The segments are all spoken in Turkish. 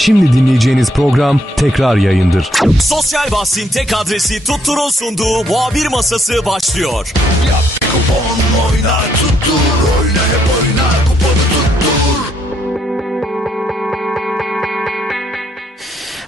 Şimdi dinleyeceğiniz program tekrar yayındır. Sosyal bahsin tek adresi Tuttur'un sunduğu muhabir masası başlıyor. Yap kupon oyna tuttur oyna hep oyna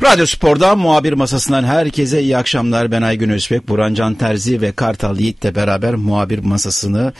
Radyo Spor'da muhabir masasından herkese iyi akşamlar. Ben Aygün Özbek, Buran Can Terzi ve Kartal Yiğit'le beraber muhabir masasını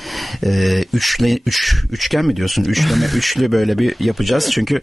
e, üçle, üç, üçgen mi diyorsun? Üçleme, üçlü böyle bir yapacağız. Çünkü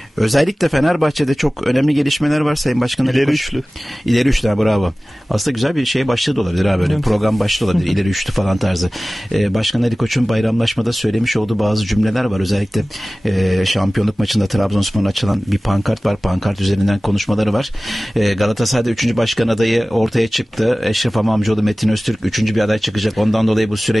özellikle Fenerbahçe'de çok önemli gelişmeler var Sayın Başkan. Ali İleri Koç. üçlü. İleri üçlü bravo. Aslında güzel bir şey başlığı da olabilir ha böyle. Program başlığı olabilir. İleri üçlü falan tarzı. Ee, Başkan Ali Koç'un bayramlaşmada söylemiş olduğu bazı cümleler var. Özellikle e, şampiyonluk maçında Trabzonspor'un açılan bir pankart var. Pankart üzerinden konuşmaları var. E, Galatasaray'da 3. başkan adayı ortaya çıktı. Eşref Amamcıoğlu, Metin Öztürk 3. bir aday çıkacak. Ondan dolayı bu süre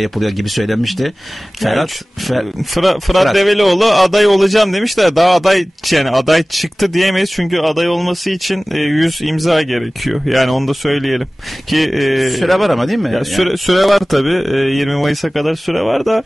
yapılıyor gibi söylenmişti. Ferhat, Fer, Fırat, Fırat, Fırat. Develioğlu aday olacağım demiş de daha aday yani aday çıktı diyemeyiz çünkü aday olması için e, 100 imza gerekiyor. Yani onu da söyleyelim ki e, süre var ama değil mi? ya Yani- süre, süre var tabi 20 Mayıs'a kadar süre var da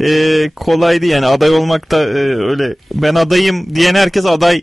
e, kolay değil yani aday olmak da e, öyle ben adayım diyen herkes aday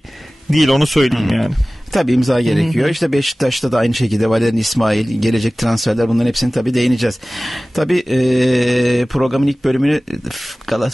değil onu söyleyeyim yani. Tabii imza gerekiyor. İşte Beşiktaş'ta da aynı şekilde Valerian İsmail, gelecek transferler bunların hepsini tabii değineceğiz. Tabii e, programın ilk bölümünü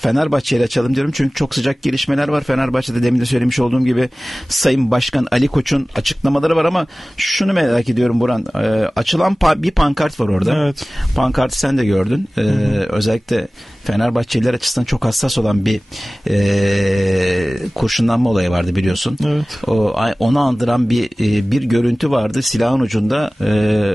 Fenerbahçe ile açalım diyorum. Çünkü çok sıcak gelişmeler var. Fenerbahçe'de demin de söylemiş olduğum gibi Sayın Başkan Ali Koç'un açıklamaları var ama şunu merak ediyorum Buran. E, açılan pa- bir pankart var orada. Evet. Pankartı sen de gördün. E, özellikle Fenerbahçeliler açısından çok hassas olan bir e, kurşunlanma olayı vardı biliyorsun. Evet. O onu andıran bir e, bir görüntü vardı. Silahın ucunda e,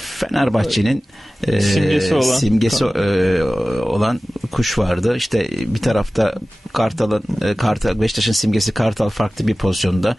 Fenerbahçe'nin e, Simgesi olan. simgesi e, olan kuş vardı. İşte bir tarafta Kartal'ın e, Kartal Beşiktaş'ın simgesi Kartal farklı bir pozisyonda.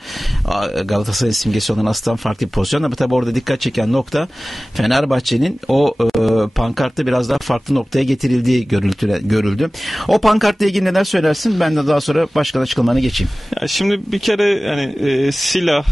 Galatasaray'ın simgesi olan Aslan farklı bir pozisyonda. Ama tabii orada dikkat çeken nokta Fenerbahçe'nin o e, pankartta biraz daha farklı noktaya getirildiği görüldü. görüldü. O pankartla ilgili neler söylersin? Ben de daha sonra başkan açıklamalarına geçeyim. Ya şimdi bir kere yani e, silah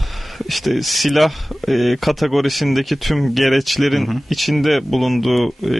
işte silah e, kategorisindeki tüm gereçlerin içinde bulunduğu e,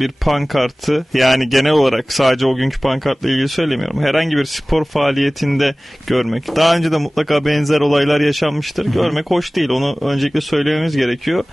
bir pankartı yani genel olarak sadece o günkü pankartla ilgili söylemiyorum. Herhangi bir spor faaliyetinde görmek. Daha önce de mutlaka benzer olaylar yaşanmıştır. Görmek hoş değil. Onu öncelikle söylememiz gerekiyor.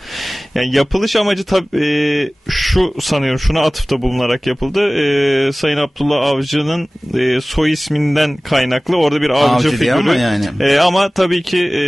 Yani yapılış amacı tabii e, şu sanıyorum şuna atıfta bulunarak yapıldı. E, Sayın Abdullah Avcı'nın e, soy isminden kaynaklı orada bir avcı, Avcı figürü. ama yani. E, ama tabii ki e,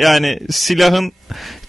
yani silahın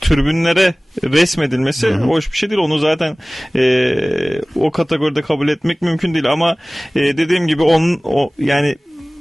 türbünlere resmedilmesi hoş bir şey değil. Onu zaten e, o kategoride kabul etmek mümkün değil ama e, dediğim gibi onun o yani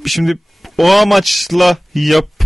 şimdi o amaçla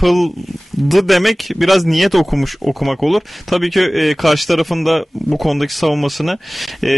yapıldı demek biraz niyet okumuş okumak olur. Tabii ki e, karşı tarafın da bu konudaki savunmasını e,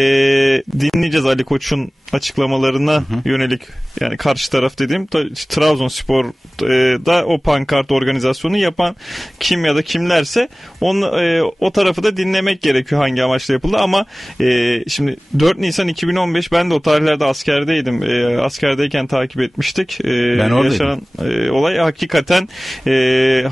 dinleyeceğiz Ali Koç'un açıklamalarına yönelik yani karşı taraf dediğim ta- Trabzonspor e, o pankart organizasyonu yapan kim ya da kimlerse onu, e, o tarafı da dinlemek gerekiyor hangi amaçla yapıldı ama e, şimdi 4 Nisan 2015 ben de o tarihlerde askerdeydim. E, askerdeyken takip etmiştik. E, Ben oradaydım. yaşanan e, olay hakikaten e,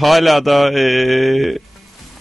hala da e,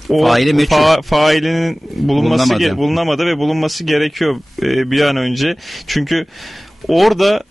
o Faili meçhul. fa- failinin bulunması Bulunamadı. ge- bulunamadı ve bulunması gerekiyor e, bir an önce. Çünkü orada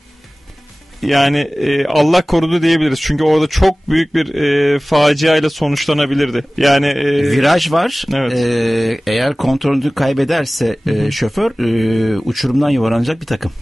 yani e, Allah korudu diyebiliriz. Çünkü orada çok büyük bir e, faciayla sonuçlanabilirdi. Yani e, Viraj var. Evet. Ee, eğer kontrolünü kaybederse e, şoför e, uçurumdan yuvarlanacak bir takım.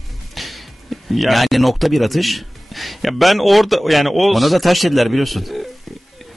yani, Yani nokta bir atış. ya ben orada yani o Ona da taş dediler biliyorsun.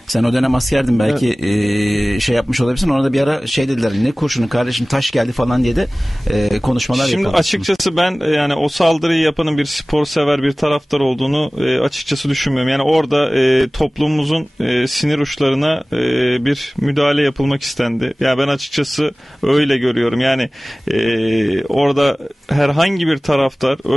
Sen o dönem askerdin belki e, şey yapmış olabilirsin. Ona da bir ara şey dediler ne kurşunu kardeşim taş geldi falan diye de e, konuşmalar Şimdi açıkçası ben e, yani o saldırıyı yapanın bir spor sever bir taraftar olduğunu e, açıkçası düşünmüyorum. Yani orada e, toplumumuzun e, sinir uçlarına e, bir müdahale yapılmak istendi. Yani ben açıkçası öyle görüyorum. Yani e, orada herhangi bir taraftar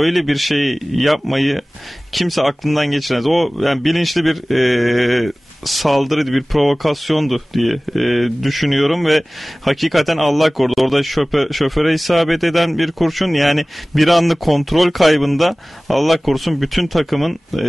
öyle bir şey yapmayı kimse aklından geçirmez. O yani bilinçli bir e, saldırıydı, bir provokasyondu diye e, düşünüyorum ve hakikaten Allah korudu. Orada şoför, şoföre isabet eden bir kurşun yani bir anlık kontrol kaybında Allah korusun bütün takımın e,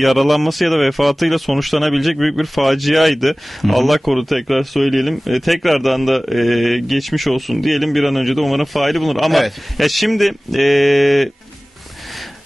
yaralanması ya da vefatıyla sonuçlanabilecek büyük bir faciaydı. Allah korudu tekrar söyleyelim. E, tekrardan da e, geçmiş olsun diyelim. Bir an önce de umarım faili bulunur. Ama Evet. ya şimdi e,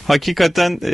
hakikaten e,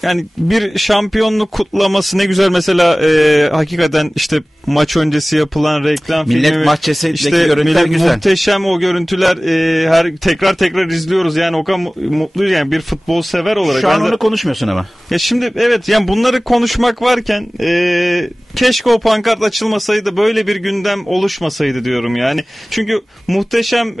yani bir şampiyonluk kutlaması ne güzel. Mesela e, hakikaten işte maç öncesi yapılan reklam Millet filmi. Mahçesi'ndeki işte görüntüler millet güzel. Muhteşem o görüntüler e, her tekrar tekrar izliyoruz yani o kadar mu- mutluyuz yani bir futbol sever olarak. Şu an onu konuşmuyorsun ama. ya şimdi evet yani bunları konuşmak varken e, keşke o pankart açılmasaydı böyle bir gündem oluşmasaydı diyorum yani. Çünkü muhteşem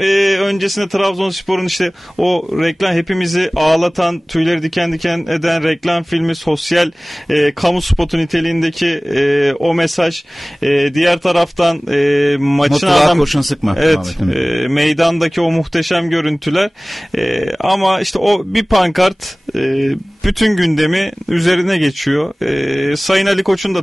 e, öncesinde Trabzonspor'un işte o reklam hepimizi ağlatan tüyleri diken diken eden reklam filmi sosyal e, kamu spotu niteliğindeki e, o mesaj e, diğer taraftan e, maçın Mutluluğa adam kurşun sıkma. Evet, e, meydandaki o muhteşem görüntüler E, ama işte o bir pankart e, bütün gündemi üzerine geçiyor. E, Sayın Ali Koç'un da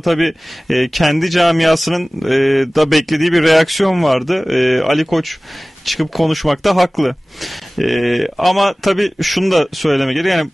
tabii e, kendi camiasının e, da beklediği bir reaksiyon vardı. E, Ali Koç çıkıp konuşmakta haklı. E, ama tabii şunu da söylemek gerekiyor. Yani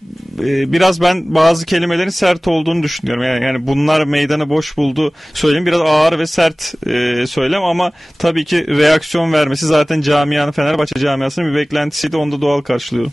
e, biraz ben bazı kelimelerin sert olduğunu düşünüyorum. Yani, yani bunlar meydanı boş buldu söyleyeyim biraz ağır ve sert e, söylem ama tabii ki reaksiyon vermesi zaten camianın Fenerbahçe camiasının bir beklentisiydi. Onu da doğal karşılıyorum.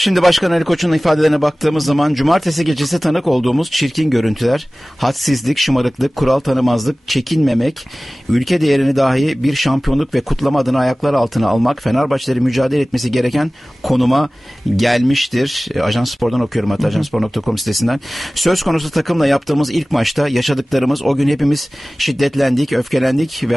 Şimdi Başkan Ali Koç'un ifadelerine baktığımız zaman cumartesi gecesi tanık olduğumuz çirkin görüntüler, hadsizlik, şımarıklık, kural tanımazlık, çekinmemek, ülke değerini dahi bir şampiyonluk ve kutlama adına ayaklar altına almak Fenerbahçeleri mücadele etmesi gereken konuma gelmiştir. E, Ajans Spor'dan okuyorum hatta ajanspor.com sitesinden. Söz konusu takımla yaptığımız ilk maçta yaşadıklarımız o gün hepimiz şiddetlendik, öfkelendik ve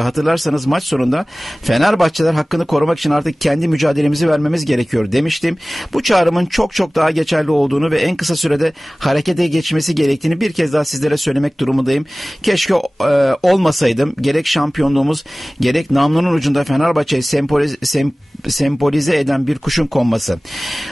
hatırlarsanız maç sonunda Fenerbahçeler hakkını korumak için artık kendi mücadelemizi vermemiz gerekiyor demiştim. Bu çağrımın çok çok daha geçerli olduğunu ve en kısa sürede harekete geçmesi gerektiğini bir kez daha sizlere söylemek durumundayım. Keşke e, olmasaydım. Gerek şampiyonluğumuz gerek namlunun ucunda Fenerbahçe'yi sembolize, sem, sembolize eden bir kuşun konması.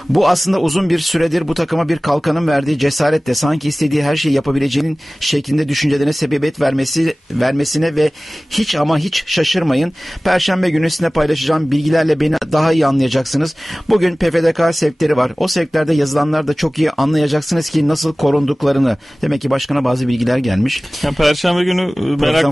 Bu aslında uzun bir süredir bu takıma bir kalkanın verdiği cesaretle sanki istediği her şeyi yapabileceğinin şeklinde düşüncelerine sebebiyet vermesi vermesine ve hiç ama hiç şaşırmayın. Perşembe günü sizinle paylaşacağım bilgilerle beni daha iyi anlayacaksınız. Bugün PFDK sevkleri var. O sevklerde yazılanlar da çok iyi anlayacaksınız ki nasıl korunduklarını. Demek ki başkana bazı bilgiler gelmiş. Yani Perşembe günü e,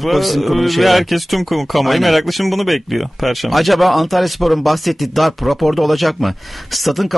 konu e, ve herkes tüm kamu- kamuoyu Aynen. meraklı şimdi bunu bekliyor Perşembe. Acaba Antalya Spor'un bahsettiği darp raporda olacak mı? Statın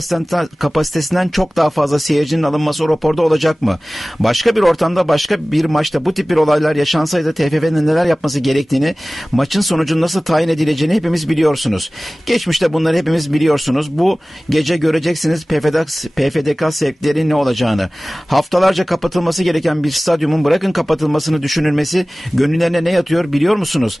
kapasitesinden, çok daha fazla seyircinin alınması o raporda olacak mı? Başka bir ortamda başka bir maçta bu tip bir olaylar yaşansaydı TFF'nin neler yapması gerektiğini maçın sonucunun nasıl tayin edileceğini hepimiz biliyorsunuz. Geçmişte bunları hepimiz biliyorsunuz. Bu gece göreceksiniz PFDK, PFDK sevkleri ne olacağını. Haftalarca kapatılması gereken bir stadyumun bırakın kapatılmasını düşünülmesi gönüllerine ne yatıyor biliyor musunuz?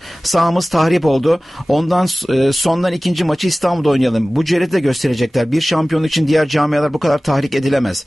Sahamız tahrip oldu. Ondan e, sondan ikinci maçı İstanbul'da oynayalım. Bu cüreti de gösterecekler. Bir şampiyonluk için diğer camialar bu kadar tahrik edilemez.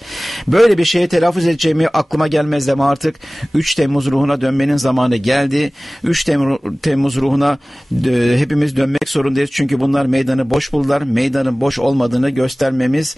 Böyle bir şeyi telaffuz edeceğimi aklıma gelmez ama artık 3 Temmuz ruhuna dönmenin zamanı geldi. 3 Temmuz, Temmuz ruhuna e, hepimiz dönmek zorundayız. Çünkü bunlar meydanı boş buldular. Meydanın boş olmadığını göstermemiz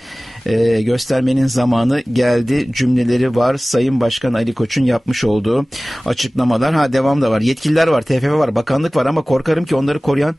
e, göstermenin zamanı geldi cümleleri var. Sayın Başkan Ali Koç'un yapmış olduğu açıklamalar. Ha devam da var. Yetkililer var, TFF var, bakanlık var ama korkarım ki onları koruyan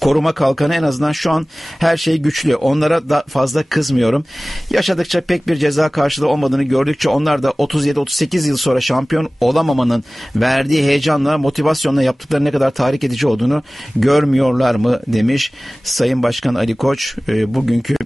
koruma kalkanı en azından şu an her şey güçlü. Onlara da fazla kızmıyorum. Yaşadıkça pek bir ceza karşılığı olmadığını gördükçe onlar da 37-38 yıl sonra şampiyon olamamanın verdiği heyecanla, motivasyonla yaptıkları ne kadar tahrik edici olduğunu görmüyorlar mı demiş Sayın Başkan Ali Koç e, bugünkü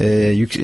e, yük, e,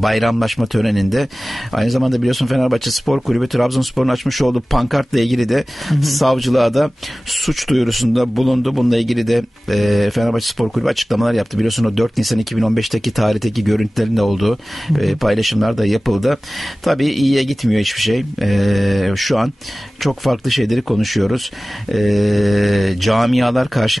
bayramlaşma töreninde. Aynı zamanda biliyorsun Fenerbahçe Spor Kulübü Trabzonspor'un açmış olduğu pankartla ilgili de savcılığa da suç duyurusunda bulundu. Bununla ilgili de e, Fenerbahçe Spor Kulübü açıklamalar yaptı. Biliyorsun o 4 Nisan 2015'teki tarihteki görüntülerin de olduğu e, paylaşımlar da yapıldı. Tabii iyiye gitmiyor hiçbir şey. E, şu an çok farklı şeyleri konuşuyoruz. E, camialar karşı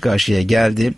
karşıya geldi.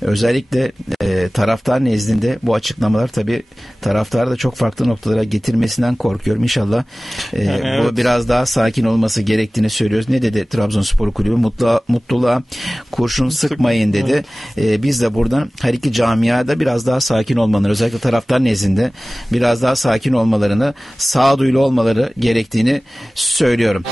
Özellikle e, taraftar nezdinde bu açıklamalar tabii taraftarı da çok farklı noktalara getirmesinden korkuyorum. İnşallah e, Yani bu evet. biraz daha sakin olması gerektiğini söylüyoruz. Ne dedi Trabzonspor Kulübü? Mutluğa, mutluluğa kurşun sıkmayın dedi. E, biz de buradan her iki camiada biraz daha sakin olmaları özellikle taraftar nezdinde biraz daha sakin olmalarını sağduyulu olmaları gerektiğini söylüyorum.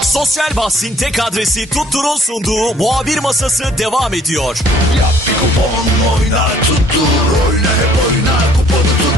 Sosyal bahsin tek adresi Tuttur'un sunduğu muhabir masası devam ediyor. Yap bir kupon oyna tuttur Oyna hep oyna kuponu tuttur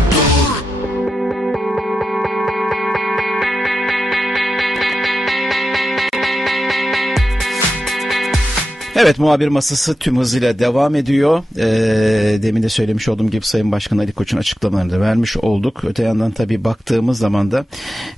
Evet muhabir masası tüm hızıyla devam ediyor. Ee, demin de söylemiş olduğum gibi Sayın Başkan Ali Koç'un açıklamalarını da vermiş olduk. Öte yandan tabii baktığımız zaman da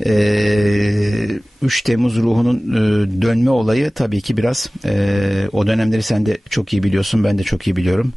e, 3 Temmuz ruhunun e, dönme olayı tabii ki biraz e, o dönemleri sen de çok iyi biliyorsun ben de çok iyi biliyorum.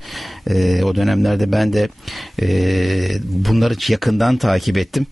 E, o dönemlerde ben de e, bunları yakından takip ettim.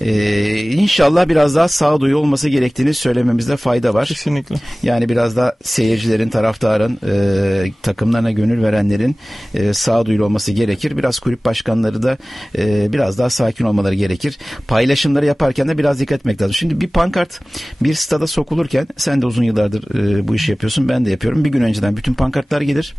E, inşallah biraz daha sağduyu olması gerektiğini söylememizde fayda var. Kesinlikle. Yani biraz da seyircilerin, taraftarın, e, takımlarına gönül verenlerin e, sağduyulu olması gerekir. Biraz kulüp başkanları da e, biraz daha sakin olmaları gerekir. Paylaşımları yaparken de biraz dikkat etmek lazım. Şimdi bir pankart bir stada sokulurken sen de uzun yıllardır e, bu işi yapıyorsun. Ben de yapıyorum. Bir gün önceden bütün pankartlar gelir.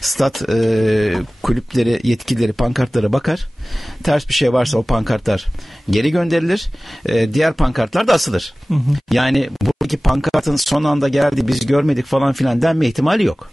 Stat e, kulüpleri, yetkilileri pankartlara bakar. Ters bir şey varsa o pankartlar geri gönderilir. E, diğer pankartlar da asılır. Yani buradaki pankartın son anda geldi biz görmedik falan filan denme ihtimali yok.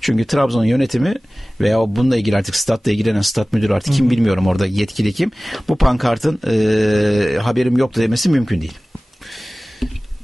Çünkü Trabzon yönetimi veya bununla ilgili artık statla ilgilenen stat müdürü artık kim bilmiyorum orada yetkili kim. Bu pankartın e, haberim yoktu demesi mümkün değil.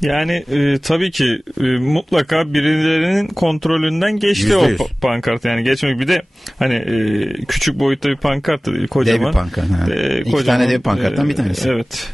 Yani e, tabii ki e, mutlaka birilerinin kontrolünden geçti o pa- pankart yani geçmek bir de hani e, küçük boyutta bir pankart da değil kocaman. Dev bir pankart. ha. E, İki kocaman, tane dev pankarttan e, bir tanesi. Evet.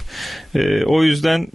E, o yüzden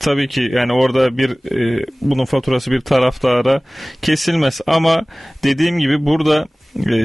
tabii ki yani orada bir e, bunun faturası bir taraftara kesilmez ama dediğim gibi burada e,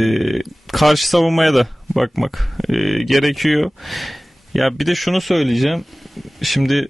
karşı savunmaya da bakmak e, gerekiyor. Ya bir de şunu söyleyeceğim. Şimdi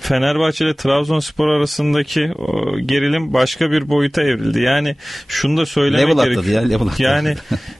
Fenerbahçe ile Trabzonspor arasındaki o gerilim başka bir boyuta evrildi. Yani şunu da söylemek Level gerekiyor. ya level atladı. Yani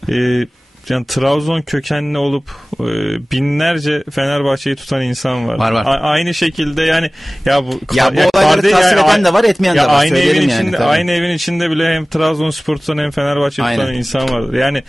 e, yani Trabzon kökenli olup e, binlerce Fenerbahçe'yi tutan insan var. Var, var. A- aynı şekilde yani ya bu Ya bu ya olayları tasvir yani eden de var, etmeyen ya de var. Aynı Söyleyelim evin yani, içinde tabii. aynı evin içinde bile hem Trabzonspor tutan hem Fenerbahçe tutan Aynen. insan vardır. Yani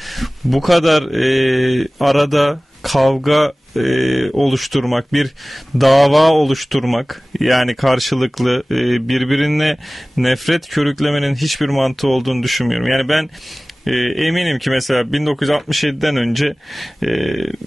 bu kadar e, arada kavga e, oluşturmak, bir dava oluşturmak yani karşılıklı e, birbirine nefret körüklemenin hiçbir mantığı olduğunu düşünmüyorum. Yani ben e, eminim ki mesela 1967'den önce e,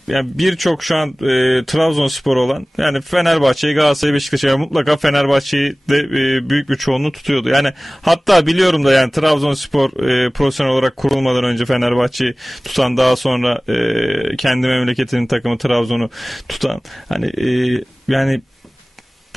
yani birçok şu an e, Trabzonspor olan yani Fenerbahçe'yi Galatasaray'ı Beşiktaş'ı yani mutlaka Fenerbahçe'yi de e, büyük bir çoğunluğu tutuyordu. Yani hatta biliyorum da yani Trabzonspor e, profesyonel olarak kurulmadan önce Fenerbahçe'yi tutan daha sonra e, kendi memleketinin takımı Trabzon'u tutan hani e, yani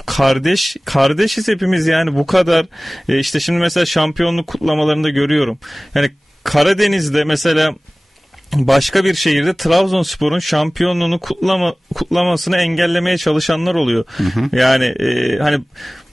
kardeş kardeşiz hepimiz yani bu kadar e, işte şimdi mesela şampiyonluk kutlamalarında görüyorum. Yani Karadeniz'de mesela başka bir şehirde Trabzonspor'un şampiyonluğunu kutlama kutlamasını engellemeye çalışanlar oluyor. Yani e, hani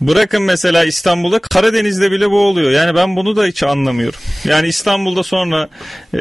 bırakın mesela İstanbul'da Karadeniz'de bile bu oluyor. Yani ben bunu da hiç anlamıyorum. Yani İstanbul'da sonra e,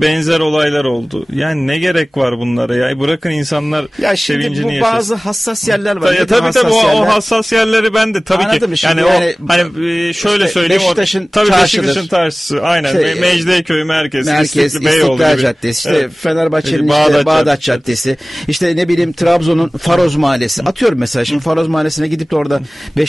benzer olaylar oldu. Yani ne gerek var bunlara ya? Bırakın insanlar Ya şimdi sevincini bu yaşasın. bazı hassas yerler var. Ya, tabii tabii o, o hassas yerleri ben de tabii Anladım ki. Yani, yani o hani e, şöyle işte söyleyeyim. Beşiktaş'ın tabii çarşıdır. Beşiktaş'ın çarşısı. Aynen. Şey, Me- Mecidiyeköy merkez, Merkez, İstiklal, Beyoğlu İstiklal. Caddesi, işte Evet. Fenerbahçe'nin Bağdat işte Bağdat Caddesi. İşte ne bileyim Trabzon'un Faroz Mahallesi. Atıyorum mesela şimdi Faroz Mahallesi'ne gidip de orada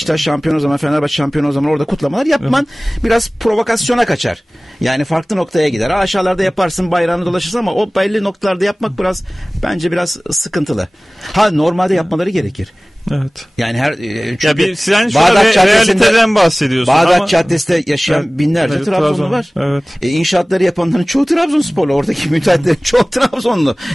Beşiktaş şampiyon o zaman, Fenerbahçe şampiyon o zaman orada kutlamalar yapman biraz provokasyona kaçar. Yani farklı noktaya gider. Ha, Aşağılarda yaparsın bayrağını dolaşırsın ama o belli noktalarda yapmak biraz bence biraz sıkıntılı. Ha normalde yapmaları gerekir. Evet. Yani her e, çünkü Ya bir sen Bağdat re- realiteden bahsediyorsun Bağdat ama Caddesi'nde yaşayan Evet. binlerce Evet, Trabzonlu Trabzon. var. Evet. E, inşaatları yapanların çoğu Trabzonsporlu. Oradaki müteahhitlerin çoğu Trabzonlu.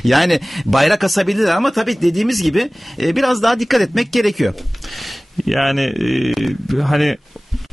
Yani bayrak asabilirler ama tabii dediğimiz gibi e, biraz daha dikkat etmek gerekiyor. Yani e, hani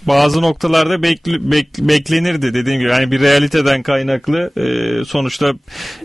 bazı noktalarda bekl- bek- beklenirdi dediğim gibi. Yani bir realiteden kaynaklı e, sonuçta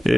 e,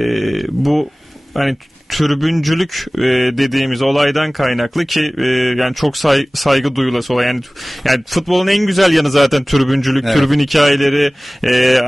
bu hani türbüncülük e, dediğimiz olaydan kaynaklı ki e, yani çok say- saygı duyulası olay. Yani yani futbolun en güzel yanı zaten türbüncülük, Evet. türbün hikayeleri, e,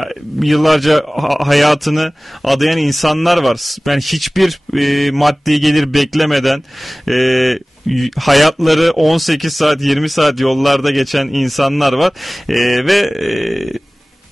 yıllarca ha- hayatını adayan insanlar var. Yani hiçbir e, maddi gelir beklemeden e, hayatları 18 saat 20 saat yollarda geçen insanlar var E, ve e,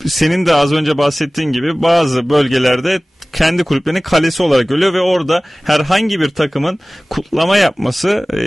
senin de az önce bahsettiğin gibi bazı bölgelerde kendi kulüplerinin kalesi olarak görüyor ve orada herhangi bir takımın kutlama yapması e,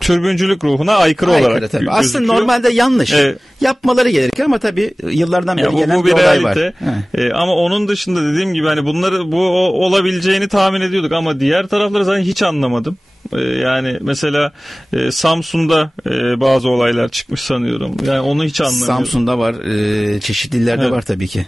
türbüncülük ruhuna aykırı, Aykırı olarak tabii. gö- Aslında gözüküyor. normalde yanlış. Evet. Yapmaları gerekir ama tabii yıllardan beri bu, gelen bu bir, bir olay var. realite. He. E, ama onun dışında dediğim gibi hani bunları bu o- olabileceğini tahmin ediyorduk ama diğer tarafları zaten hiç anlamadım. E, yani mesela e, Samsun'da e, bazı olaylar çıkmış sanıyorum. Yani onu hiç anlamıyorum. Samsun'da var, e, çeşitli illerde Evet. var tabii ki.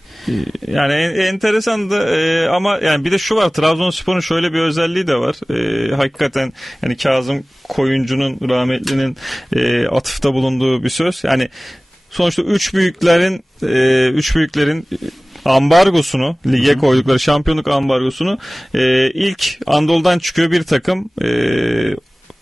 Yani en- enteresan da e, ama yani bir de şu var Trabzonspor'un şöyle bir özelliği de var. E, hakikaten yani Kazım Koyuncu'nun rahmetlinin e, atıfta bulunduğu bir söz. Yani sonuçta üç büyüklerin e, üç büyüklerin ambargosunu lige koydukları şampiyonluk ambargosunu e, ilk Anadolu'dan çıkıyor bir takım e,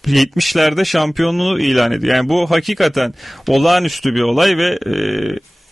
70'lerde şampiyonluğu ilan ediyor. Yani bu hakikaten olağanüstü bir olay ve e,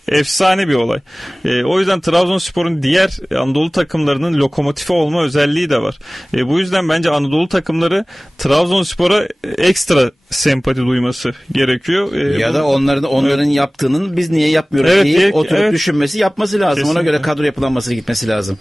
efsane bir olay. E, o yüzden Trabzonspor'un diğer Anadolu takımlarının lokomotifi olma özelliği de var. E, bu yüzden bence Anadolu takımları Trabzonspor'a ekstra sempati duyması gerekiyor. E, Ya bu- da onların onların yaptığının biz niye yapmıyoruz Evet, diye- oturup evet. düşünmesi, yapması lazım. Ona Kesinlikle. göre kadro yapılanması gitmesi lazım.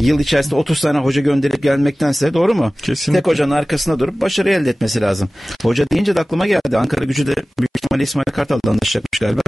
Yıl içerisinde 30 tane hoca gönderip gelmektense doğru mu? Kesinlikle. Tek hocanın arkasında durup başarı elde etmesi lazım. Hoca deyince de aklıma geldi. Ankara gücü de büyük ihtimalle İsmail Kartal'la anlaşacakmış galiba.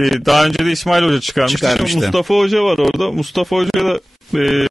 E, daha önce de İsmail Hoca çıkarmıştı. Çıkarmıştı. Şimdi Mustafa Hoca var orada. Mustafa Hoca da e,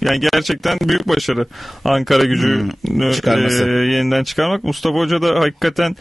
yani gerçekten büyük başarı Ankara gücü Hmm, çıkarması. yeniden çıkarmak. Mustafa Hoca da hakikaten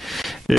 e,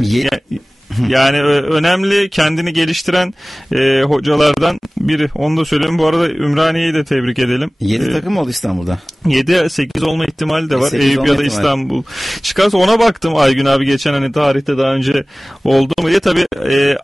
Ye- ya- yani önemli kendini geliştiren e, hocalardan biri. Onu da söyleyeyim. Bu arada Ümraniye'yi de tebrik edelim. 7 E, takım oldu İstanbul'da. 7-8 olma ihtimali de var. 8 Eyüp ya da ihtimali. İstanbul. Çıkarsa ona baktım Aygün abi geçen hani tarihte daha önce oldu mu diye. Tabii e,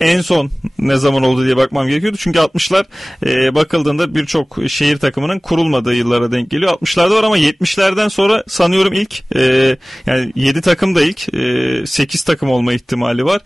en son ne zaman oldu diye bakmam gerekiyordu. Çünkü 60'lar e, bakıldığında birçok şehir takımının kurulmadığı yıllara denk geliyor. 60'larda var ama 70'lerden sonra sanıyorum ilk e, yani 7 takım da ilk e, 8 takım olma ihtimali var.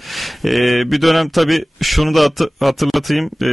E, bir dönem tabii şunu da hatı- hatırlatayım e,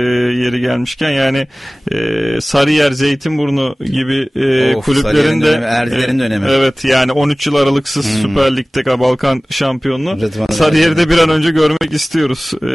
yeri gelmişken yani e, Sarıyer, Zeytinburnu gibi e, Of, kulüplerin Sarıyer'in de Erdiler'in e, dönemi. Evet yani 13 yıl aralıksız Süper Lig'de Balkan şampiyonluğu. Rıdvan Sarıyer'i de Erdoğan. bir an önce görmek istiyoruz e,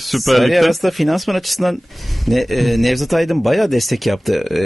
Süper Sarıyer Lig'de. aslında finansman açısından ne, e, Nevzat Aydın bayağı destek yaptı. E,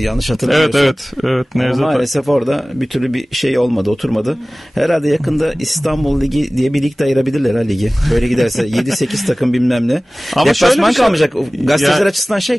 yanlış hatırlamıyorsam. Evet evet evet Ama Nevzat. maalesef orada bir türlü bir şey olmadı, oturmadı. Herhalde yakında İstanbul Ligi diye bir lig de ayırabilirler ha ligi. Böyle giderse 7-8 takım bilmem ne. Ama deplasman şey- kalmayacak. Gazeteciler Ya- açısından şey.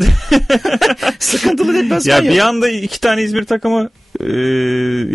Sıkıntılı deplasman Ya yok. bir anda iki tane İzmir takımı e,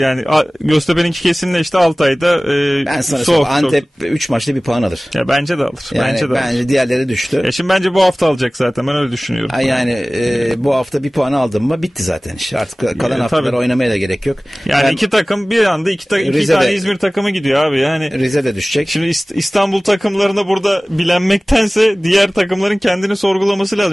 yani A- Göztepe'ninki kesinle işte Altay'da e, Ben sana soğuk. Antep 3 maçta bir puan alır. Ya bence de alır. Yani bence de bence alır. diğerleri düştü. Ya şimdi bence bu hafta alacak zaten ben öyle düşünüyorum. Ha yani e, bu hafta bir puan aldım mı bitti zaten iş. Artık kalan Ya, haftalar oynamaya da gerek yok. Yani Ben- iki takım bir anda iki, ta- iki Rize'de- tane İzmir takımı gidiyor abi yani. Rize de düşecek. Şimdi İst- İstanbul takımlarına burada bilenmektense diğer takımların kendini sorgulaması lazım.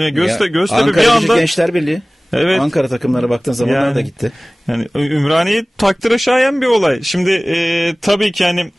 Yani Gözte, Ya, Göztepe Ankara bir anda Gençler Birliği. Evet Ankara takımlara baktığın zaman Yani. da gitti. yani Ümraniye takdire şayan bir olay. Şimdi e, tabii ki hani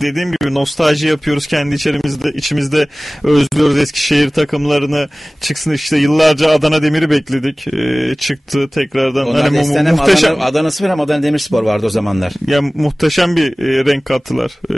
dediğim gibi nostalji yapıyoruz kendi içerimizde içimizde özlüyoruz Eskişehir takımlarını çıksın işte yıllarca Adana Demir'i bekledik E, çıktı tekrardan Onlar hani mu- muhteşem Adana, Adana Spor hem Adana Demirspor vardı o zamanlar. ya muhteşem bir e, renk kattılar e,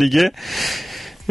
lige.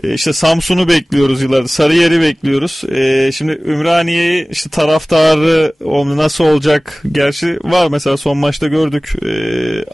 E, işte Samsun'u bekliyoruz yıllardır. Sarıyer'i bekliyoruz. E, şimdi Ümraniye'yi işte taraftarı nasıl olacak? Gerçi var mesela son maçta gördük. E,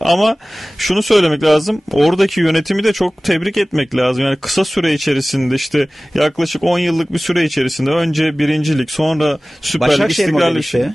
ama şunu söylemek lazım. Oradaki yönetimi de çok tebrik etmek lazım. Yani kısa süre içerisinde işte yaklaşık 10 yıllık bir süre içerisinde önce birincilik sonra Süper Lig istikrarlı modeli işte.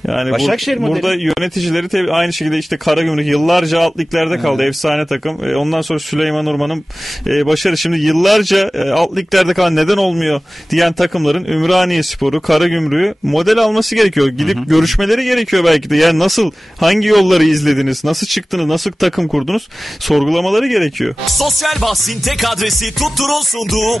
Yani bu- Başakşehir modeli. burada yöneticileri tabii aynı şekilde işte Karagümrük yıllarca alt liglerde kaldı. Efsane takım. E, ondan sonra Süleyman Urman'ın e, başarı. Şimdi yıllarca e, alt liglerde kalan neden olmuyor diyen takımların Ümraniye Sporu, Karagümrük'ü model alması gerekiyor. Gidip görüşmeleri gerekiyor belki de. Yani nasıl, hangi yolları izlediniz, nasıl çıktınız, nasıl takım kurdunuz sorgulamaları gerekiyor. Sosyal bahsin tek adresi Tuttur'un sunduğu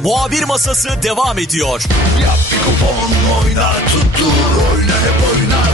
muhabir masası devam ediyor. Yap bir kupon oyna tuttur Oyna hep oyna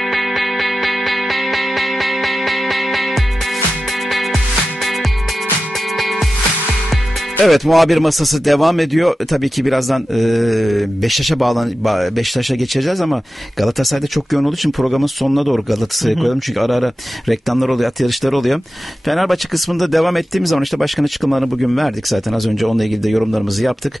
Evet muhabir masası devam ediyor. Tabii ki birazdan e, Beşiktaş'a bağlan ba- Beşiktaş'a geçeceğiz ama Galatasaray'da çok yoğun olduğu için programın sonuna doğru Galatasaray'ı koyalım. Çünkü ara ara reklamlar oluyor, at yarışları oluyor. Fenerbahçe kısmında devam ettiğimiz zaman işte başkan açıklamalarını bugün verdik zaten. Az önce onunla ilgili de yorumlarımızı yaptık.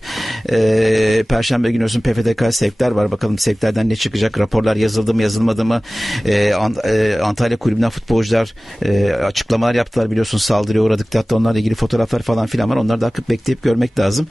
E, Perşembe günü olsun PFDK sevkler var. Bakalım sevklerden ne çıkacak? Raporlar yazıldı mı, yazılmadı mı? E, Ant- e, Antalya Kulübü'nden futbolcular e, açıklamalar yaptılar biliyorsun saldırıya uğradık. Hatta onlarla ilgili fotoğraflar falan filan var. Onları da akıp bekleyip görmek lazım.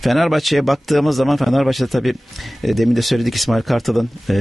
Fenerbahçe'ye baktığımız zaman Fenerbahçe'de tabii e, demin de söyledik İsmail Kartal'ın e,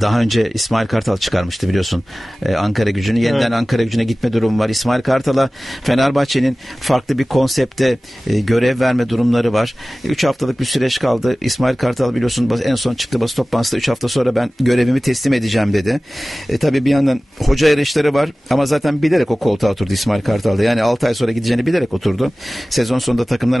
daha önce İsmail Kartal çıkarmıştı biliyorsun e, Ankara gücünü. Yeniden Evet. Ankara gücüne gitme durumu var. İsmail Kartal'a Fenerbahçe'nin farklı bir konsepte e, görev verme durumları var. 3 haftalık bir süreç kaldı. İsmail Kartal biliyorsun en son çıktı basın toplantısında 3 hafta sonra ben görevimi teslim edeceğim dedi. E, tabii bir yandan hoca yarışları var ama zaten bilerek o koltuğa oturdu İsmail Kartal'da. Yani 6 ay sonra gideceğini bilerek oturdu. Sezon sonunda takımdan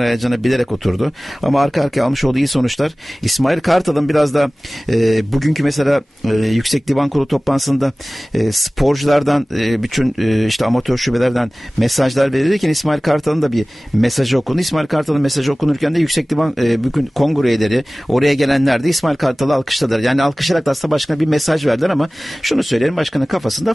ayrılacağını bilerek oturdu. Ama arka arkaya almış olduğu iyi sonuçlar. İsmail Kartal'ın biraz da e, bugünkü mesela e, Yüksek Divan Kurulu toplantısında e, sporculardan e, bütün e, işte amatör şubelerden mesajlar verilirken İsmail Kartal'ın da bir mesajı okundu. İsmail Kartal'ın mesajı okunurken de Yüksek Divan e, bugün kongre üyeleri oraya gelenler de İsmail Kartal'ı alkışladılar. Yani alkışlayarak da aslında başkana bir mesaj verdiler ama şunu söyleyelim başkanın kafasında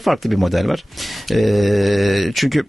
farklı bir model var. E, çünkü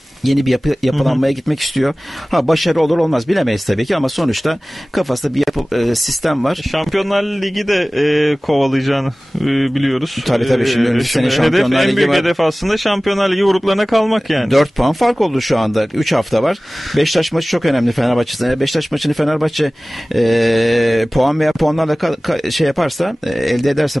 yeni bir yapı, yapılanmaya gitmek istiyor. Ha başarı olur olmaz bilemeyiz tabii ki ama sonuçta kafasında bir yapı, e, sistem var. Şampiyonlar Ligi de e, kovalayacağını e, biliyoruz. Tabii, tabii. Şimdi önümüzdeki sene hedef, Şampiyonlar En Ligi büyük var. hedef aslında Şampiyonlar Ligi gruplarına kalmak yani. 4 puan fark oldu şu anda. 3 hafta var. Beşiktaş maçı çok önemli Fenerbahçe'sine. Beşiktaş maçını Fenerbahçe e, puan veya puanlarla ka- ka- şey yaparsa, e, elde ederse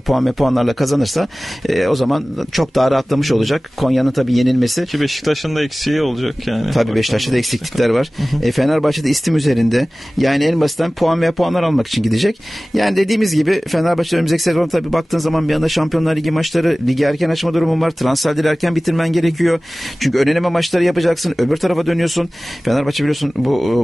puan ve puanlarla kazanırsa e, o zaman çok daha rahatlamış olacak. Konya'nın tabii yenilmesi Ki Beşiktaş'ın da eksiği olacak yani. Tabii Beşiktaş'ta da eksiklikler var. e, Fenerbahçe'de istim üzerinde. Yani en basitten puan veya puanlar almak için gidecek. Yani dediğimiz gibi Fenerbahçe önümüzdeki sezon tabii baktığın zaman bir anda Şampiyonlar Ligi maçları, ligi erken açma durumun var. Transferleri erken bitirmen gerekiyor. Çünkü öneleme maçları yapacaksın. Öbür tarafa dönüyorsun. Fenerbahçe biliyorsun bu e,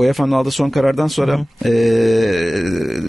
UEFA'nın aldığı son karardan sonra e,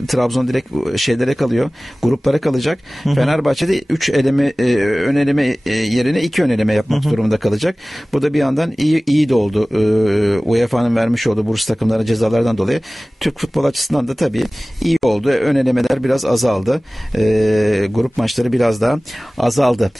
Trabzon direkt şeylere kalıyor. Gruplara kalacak. Fenerbahçe'de 3 eleme e, ön eleme e, yerine 2 ön eleme yapmak durumunda kalacak. Bu da bir yandan iyi iyi de oldu. E, UEFA'nın vermiş olduğu burs takımlarına cezalardan dolayı Türk futbol açısından da tabii iyi oldu. Ön elemeler biraz azaldı. E, grup maçları biraz daha azaldı.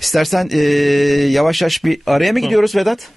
İstersen e, yavaş yavaş bir araya mı gidiyoruz Vedat?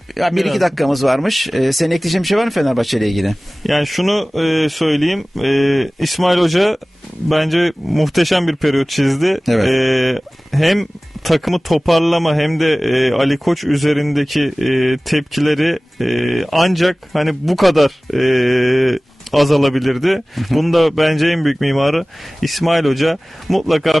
Ya bir iki dakikamız varmış. E, senin ekleyeceğin bir şey var mı Fenerbahçe ile ilgili? Yani şunu e, söyleyeyim. E, İsmail Hoca bence muhteşem bir periyot çizdi. Evet. E, hem takımı toparlama hem de e, Ali Koç üzerindeki e, tepkileri e, ancak hani bu kadar e, azalabilirdi. Bunda bence en büyük mimarı İsmail Hoca. Mutlaka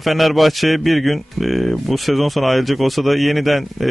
Fenerbahçe'ye bir gün e, bu sezon sonu ayrılacak olsa da yeniden e,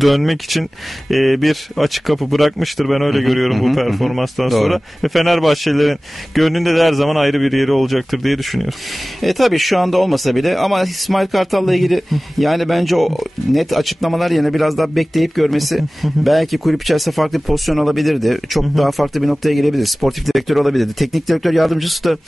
dönmek için e, bir açık kapı bırakmıştır. Ben öyle görüyorum bu performanstan sonra. Ve Fenerbahçelilerin gönlünde de her zaman ayrı bir yeri olacaktır diye düşünüyorum. E tabii şu anda olmasa bile ama İsmail Kartal'la ilgili yani bence o net açıklamalar yerine biraz daha bekleyip görmesi belki kulüp içerisinde farklı bir pozisyon alabilirdi. Çok daha farklı bir noktaya gelebilir. Sportif direktör olabilirdi. Teknik direktör yardımcısı da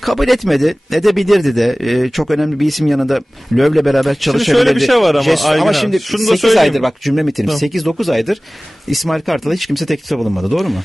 kabul etmedi. Edebilirdi de. E, çok önemli bir isim yanında Löv'le beraber çalışabilirdi. şöyle bir şey var ama Aygün ama şimdi şunu da 8 söyleyeyim. aydır bak cümle bitirmiş. Tamam. 8-9 aydır İsmail Kartal'a hiç kimse teklifte bulunmadı. Doğru mu?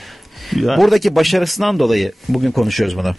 Ya, Buradaki başarısından dolayı bugün konuşuyoruz bunu.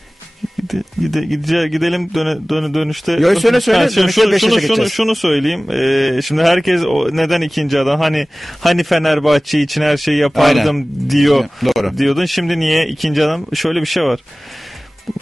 Gide, gide, gidece- gidelim döne, dönü- dönüşte. Yo, söyle, söyle. Ha, şimdi şunu, şunu, şunu, şunu söyleyeyim. Ee, şimdi herkes o, neden ikinci adam? Hani hani Fenerbahçe için her şeyi yapardım diyor. Doğru. Diyordun. Şimdi niye ikinci adam? Şöyle bir şey var.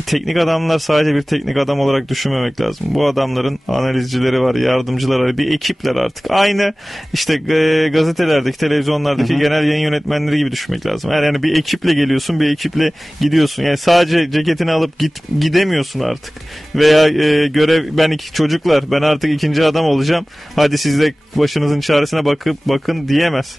Teknik adamlar sadece bir teknik adam olarak düşünmemek lazım. Bu adamların analizcileri var, yardımcıları var, bir ekipler artık. Aynı işte e, gazetelerdeki, televizyonlardaki genel yayın yönetmenleri gibi düşünmek lazım. Eğer yani bir ekiple geliyorsun, bir ekiple gidiyorsun. Yani sadece ceketini alıp git gidemiyorsun artık. Veya e, görev ben iki çocuklar, ben artık ikinci adam olacağım. Hadi siz de başınızın çaresine bakıp bakın diyemez.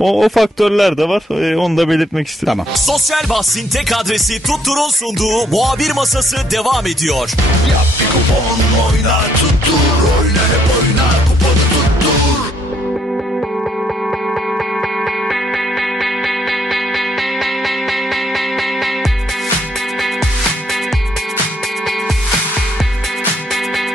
O, o faktörler de var. E, onu da belirtmek istedim. Tamam. Sosyal bahsin tek adresi Tuttur'un sunduğu muhabir masası devam ediyor. Yap bir kupon oyna tuttur Oyna hep oyna kuponu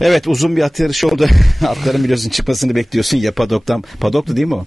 Evet uzun bir at yarışı oldu. Atların biliyorsun çıkmasını bekliyorsun ya padoktan. Padoktu değil mi o?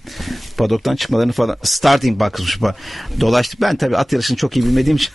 Padoktan çıkmalarını falan. Starting bu. Dolaştık. Ben tabii at yarışını çok iyi bilmediğim için.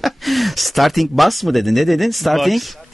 Starting bus mı dedin? Ne dedin? Starting? Box.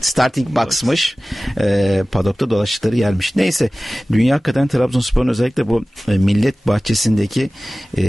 Starting box'mış. E, padokta dolaştıkları yermiş. Neyse dünya hakikaten Trabzonspor'un özellikle bu e, millet bahçesindeki e,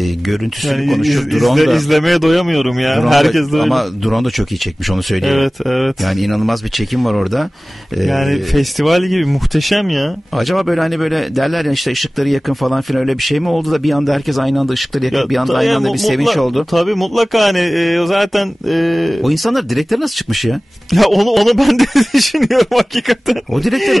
görüntüsünü Yani konuşuyor. iz- drone izle- da, izlemeye doyamıyorum ya. drone da- Herkes öyle. ama drone da çok iyi çekmiş onu söyleyeyim. Evet evet. Yani inanılmaz bir çekim var orada. E, Yani festival gibi muhteşem ya. acaba böyle hani böyle derler ya işte ışıkları yakın falan filan öyle bir şey mi oldu da bir anda herkes aynı anda ışıkları yakın Ya bir anda aynı anda mu- bir sevinç oldu. Tabii mutlaka hani e, zaten e, O insanlar direkleri nasıl çıkmış ya? Ya onu onu ben de düşünüyorum hakikaten. O direkleri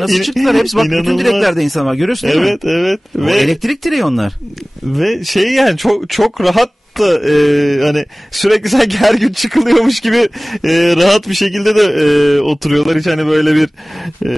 nasıl çıktılar? Hepsi bak bütün İnanılmaz. direklerde insan var. Görüyorsun değil mi? Evet evet ve elektrik direği onlar. ve şey yani çok çok rahat da e, hani sürekli sanki her gün çıkılıyormuş gibi e, rahat bir şekilde de e, oturuyorlar. Hiç hani böyle bir e,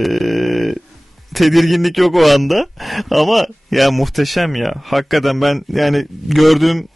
tedirginlik yok o anda. Ama ya muhteşem ya. Hakikaten ben yani gördüğüm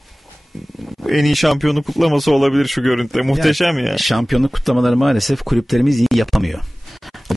en iyi şampiyonluk kutlaması olabilir şu görüntüde. Muhteşem ya. Şampiyonluk kutlamaları maalesef kulüplerimiz iyi yapamıyor.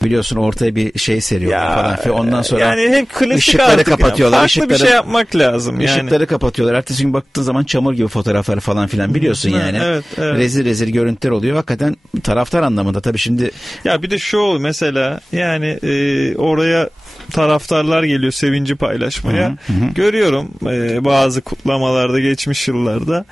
Biliyorsun ortaya bir şey seriyorlar falan filan. Ondan sonra yani hep klasik ışıkları ya. kapatıyorlar, Farklı bir ışıkları- şey yapmak lazım yani. ışıkları kapatıyorlar. Ertesi gün baktığın zaman çamur gibi fotoğrafları falan filan biliyorsun Hı, yani. evet, evet. Rezil rezil görüntüler oluyor. Hakikaten taraftar anlamında tabii şimdi Ya bir de şu ol mesela yani e, oraya taraftarlar geliyor sevinci paylaşmaya. Görüyorum e, bazı kutlamalarda geçmiş yıllarda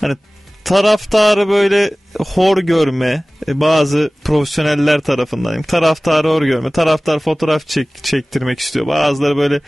hani taraftarı böyle hor görme e, bazı profesyoneller tarafından taraftarı hor görme taraftar fotoğraf çek, çektirmek istiyor. Bazıları böyle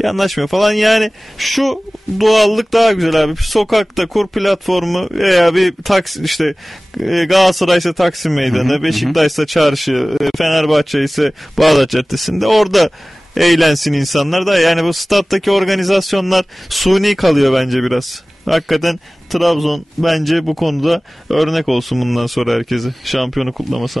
yanlaşmıyor falan. Yani şu doğallık daha güzel abi. Sokakta kur platformu veya bir taksi işte e, Galatasaray ise Taksim Meydanı Beşiktaş ise çarşı e, Fenerbahçe ise Bağdat Caddesi'nde orada eğlensin insanlar da. Yani bu stattaki organizasyonlar suni kalıyor bence biraz. Hakikaten Trabzon bence bu konuda örnek olsun bundan sonra herkese. Şampiyonu kutlaması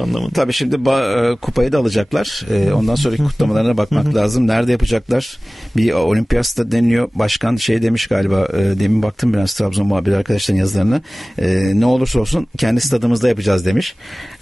anlamında. Tabii şimdi ba- e, kupayı da alacaklar. E, ondan sonraki kutlamalarına bakmak lazım. Nerede yapacaklar? Bir olimpiyasta deniliyor. Başkan şey demiş galiba. e, demin baktım biraz Trabzon muhabiri arkadaşların yazılarına. E, ne olursa olsun kendi stadımızda yapacağız demiş.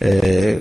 E,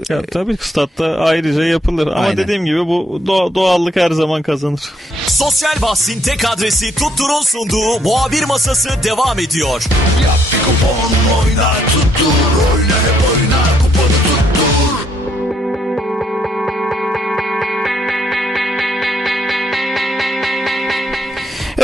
Ya tabii statta ayrıca yapılır ama Aynen. dediğim gibi bu doğa- doğallık her zaman kazanır. Sosyal bahsin tek adresi Tuttur'un sunduğu muhabir masası devam ediyor. Yap bir kupon oyna tuttur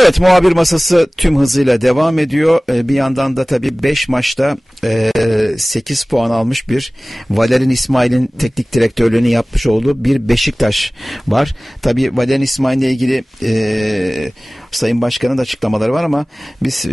Evet muhabir masası tüm hızıyla devam ediyor. Ee, bir yandan da tabii 5 maçta e, 8 puan almış bir Valerian İsmail'in teknik direktörlüğünü yapmış olduğu bir Beşiktaş var. Tabii Valerian İsmail ile ilgili e, Sayın Başkan'ın da açıklamaları var ama biz e,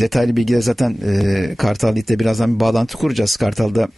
detaylı bilgiler zaten e, Kartal birazdan bir bağlantı kuracağız. Kartal'da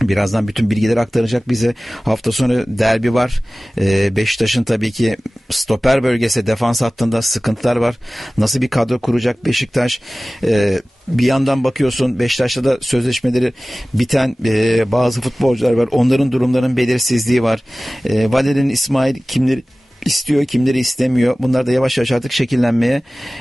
Birazdan bütün bilgileri aktaracak bize. Hafta sonu derbi var. Ee, Beşiktaş'ın tabii ki stoper bölgesi defans hattında sıkıntılar var. Nasıl bir kadro kuracak Beşiktaş? Ee, bir yandan bakıyorsun Beşiktaş'ta da sözleşmeleri biten e, bazı futbolcular var. Onların durumlarının belirsizliği var. E, Valerian İsmail kimleri istiyor, kimleri istemiyor. Bunlar da yavaş yavaş artık şekillenmeye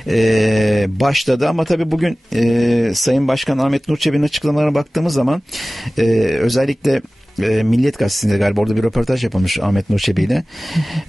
e, başladı. Ama tabii bugün e, Sayın Başkan Ahmet Nur Çebi'nin açıklamalarına baktığımız zaman e, özellikle e, Milliyet Gazetesi'nde galiba orada bir röportaj yapılmış Ahmet Nur Çebi ile.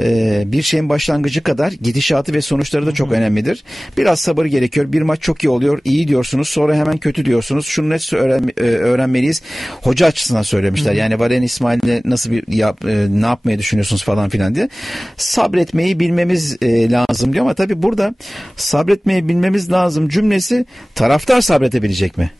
E, bir şeyin başlangıcı kadar gidişatı ve sonuçları da çok önemlidir. Biraz sabır gerekiyor. Bir maç çok iyi oluyor. iyi diyorsunuz. Sonra hemen kötü diyorsunuz. Şunu net öğren, e, öğrenmeliyiz. Hoca açısından söylemişler. Yani Valen İsmail'le nasıl bir yap, e, ne yapmayı düşünüyorsunuz falan filan diye. Sabretmeyi bilmemiz e, lazım diyor ama tabii burada sabretmeyi bilmemiz lazım cümlesi taraftar sabredebilecek mi?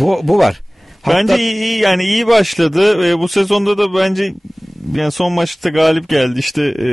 Bu, bu var. Bence Hatta- iyi, iyi yani iyi başladı. E, bu sezonda da bence yani son maçta galip geldi işte. E,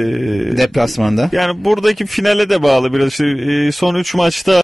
deplasmanda. yani buradaki finale de bağlı biraz işte e, son 3 maçta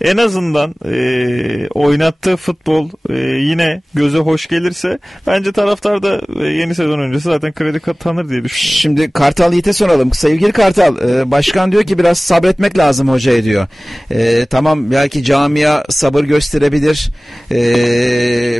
en azından e, oynattığı futbol e, yine göze hoş gelirse bence taraftar da e, yeni sezon öncesi zaten kredi tanır diye düşünüyorum. Şimdi Kartal Yiğit'e soralım. Sevgili Kartal, e, başkan diyor ki biraz sabretmek lazım hocaya diyor. E, tamam belki camia sabır gösterebilir, e,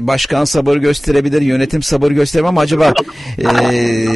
başkan sabır gösterebilir, yönetim sabır gösterebilir ama acaba e,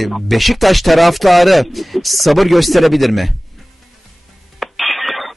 Beşiktaş taraftarı sabır gösterebilir mi?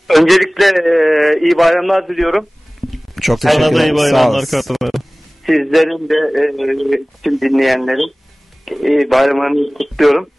Öncelikle e, iyi bayramlar diliyorum. Çok Sana teşekkür da iyi ederim. Sağ bayramlar olun. Kartal. Sizlerin de e, tüm dinleyenlerin iyi bayramlarını kutluyorum.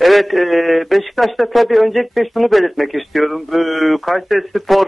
Evet e, Beşiktaş'ta tabii öncelikle şunu belirtmek istiyorum. E, Kayseri Spor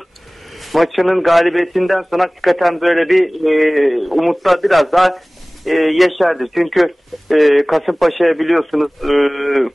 maçının galibiyetinden sonra hakikaten böyle bir e, umutlar biraz daha e, yeşerdi. Çünkü e, Kasımpaşa'ya biliyorsunuz e,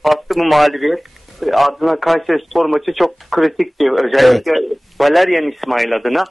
farklı mı mağlubiyet e, adına Kayseri Spor maçı çok kritikti. Özellikle Valerian İsmail adına.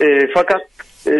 E, fakat e,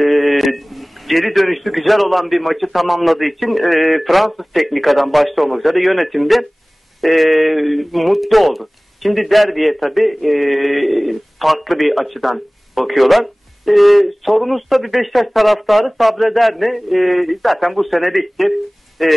geri dönüşlü güzel olan bir maçı tamamladığı için e, Fransız teknikadan başta olmak üzere yönetimde e, mutlu oldu. Şimdi derbiye tabii e, farklı bir açıdan bakıyorlar. E, sorunuz tabii Beşiktaş taraftarı sabreder mi? E, zaten bu sene bitti. E,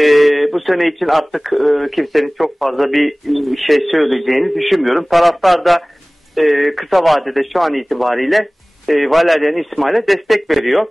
bu sene için artık e, kimsenin çok fazla bir şey söyleyeceğini düşünmüyorum. Taraftar da e, kısa vadede şu an itibariyle e, Valerian İsmail'e destek veriyor.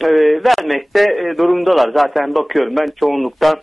E, vermekte e, durumdalar. Zaten bakıyorum ben çoğunlukta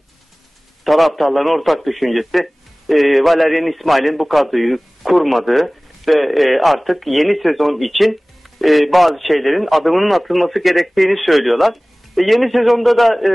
taraftarların ortak düşüncesi e, Valerian İsmail'in bu kadroyu kurmadığı ve e, artık yeni sezon için e, bazı şeylerin adımının atılması gerektiğini söylüyorlar. E, yeni sezonda da e,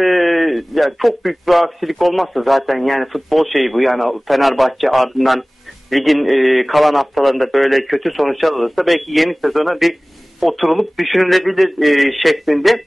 yani çok büyük bir aksilik olmazsa zaten yani futbol şeyi bu yani Fenerbahçe ardından ligin e, kalan haftalarında böyle kötü sonuçlar alırsa belki yeni sezona bir oturulup düşünülebilir e, şeklinde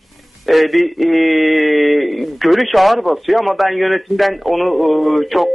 e, bir e, görüş ağır basıyor ama ben yönetimden onu e, çok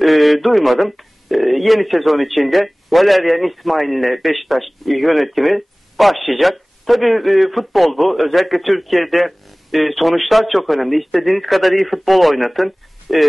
e, duymadım. E, yeni sezon içinde Valerian İsmail ile Beşiktaş yönetimi başlayacak. Tabii e, futbol bu. Özellikle Türkiye'de e, sonuçlar çok önemli. İstediğiniz kadar iyi futbol oynatın. E,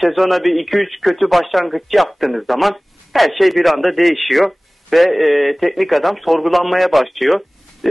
sezona bir 2-3 kötü başlangıç yaptığınız zaman her şey bir anda değişiyor ve e, teknik adam sorgulanmaya başlıyor. E,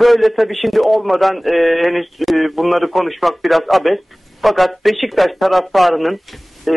böyle tabii şimdi olmadan e, henüz e, bunları konuşmak biraz abes. Fakat Beşiktaş taraftarının e,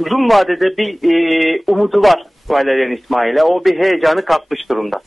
uzun vadede bir e, umudu var Valerian İsmail'e. O bir heyecanı katmış durumda.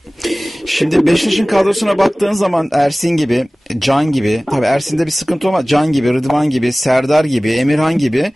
Şimdi Beşiktaş'ın kadrosuna baktığın zaman Ersin gibi, Can gibi, tabii Ersin'de bir sıkıntı olmaz. Can gibi, Rıdvan gibi, Serdar gibi, Emirhan gibi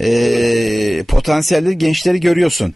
e, potansiyelli gençleri görüyorsun.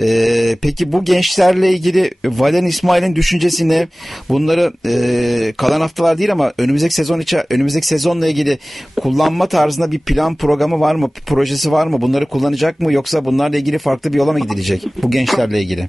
E, peki bu gençlerle ilgili Valerian İsmail'in düşüncesi ne? Bunları e, kalan haftalar değil ama önümüzdeki sezon için, önümüzdeki sezonla ilgili kullanma tarzında bir plan programı var mı? Projesi var mı? Bunları kullanacak mı? Yoksa bunlarla ilgili farklı bir yola mı gidilecek? Bu gençlerle ilgili.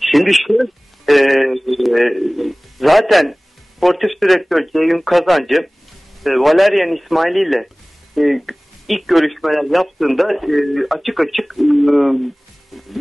Şimdi şu e, zaten sportif direktör Ceyhun Kazancı e, Valerian İsmail ile e, ilk görüşmeler yaptığında e, açık açık e,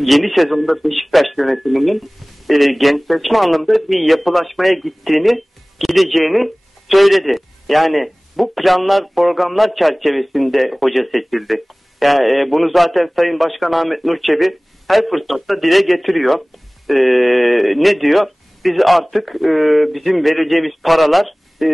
yeni sezonda Beşiktaş yönetiminin e, gençleşme anlamda bir yapılaşmaya gittiğini gideceğini söyledi. Yani bu planlar programlar çerçevesinde hoca seçildi. Yani e, bunu zaten Sayın Başkan Ahmet Nur Çebi her fırsatta dile getiriyor. E, ne diyor? Biz artık e, bizim vereceğimiz paralar e,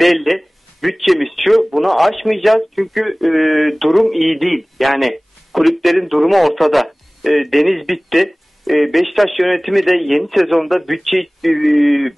belli. Bütçemiz şu bunu aşmayacağız çünkü e, durum iyi değil. Yani kulüplerin durumu ortada. E, deniz bitti. E, Beşiktaş yönetimi de yeni sezonda bütçeyi e,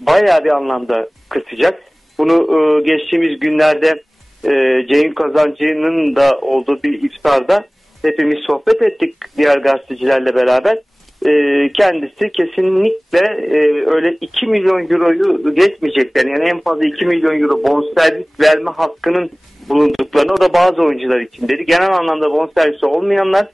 bayağı bir anlamda kısacak. Bunu e, geçtiğimiz günlerde e, Ceyhun Kazancı'nın da olduğu bir iftarda hepimiz sohbet ettik diğer gazetecilerle beraber. E, kendisi kesinlikle e, öyle 2 milyon euroyu geçmeyecekler. Yani en fazla 2 milyon euro bonservis verme hakkının bulunduklarını o da bazı oyuncular için dedi. Genel anlamda bonservisi olmayanlar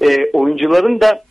e, oyuncuların da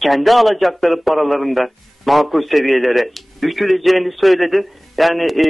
kendi alacakları paralarında makul seviyelere düşüreceğini söyledi. Yani e,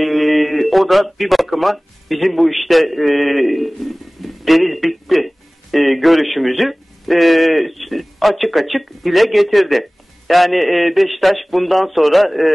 o da bir bakıma bizim bu işte e, deniz bitti e, görüşümüzü e, açık açık dile getirdi. Yani e, Beşiktaş bundan sonra e,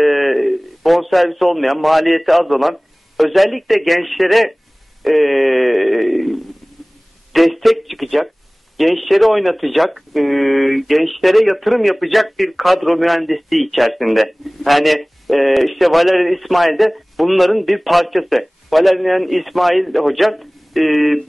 bonservis olmayan, maliyeti az olan özellikle gençlere e, destek çıkacak, gençleri oynatacak, e, gençlere yatırım yapacak bir kadro mühendisliği içerisinde. Yani e, işte Valerian İsmail de bunların bir parçası. Valerian İsmail Hoca e,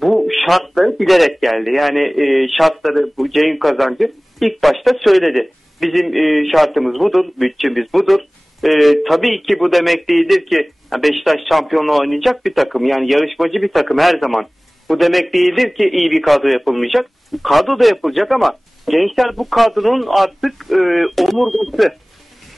bu şartları bilerek geldi. Yani e, şartları bu Ceyhun Kazancı ilk başta söyledi. Bizim e, şartımız budur, bütçemiz budur. E, tabii ki bu demek değildir ki Beşiktaş şampiyonluğu oynayacak bir takım. Yani yarışmacı bir takım her zaman. Bu demek değildir ki iyi bir kadro yapılmayacak. Kadro da yapılacak ama gençler bu kadronun artık e, omurgası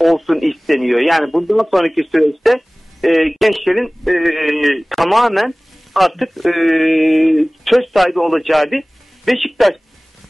olsun isteniyor. Yani bundan sonraki süreçte e, gençlerin e, tamamen artık e, söz sahibi olacağı bir Beşiktaş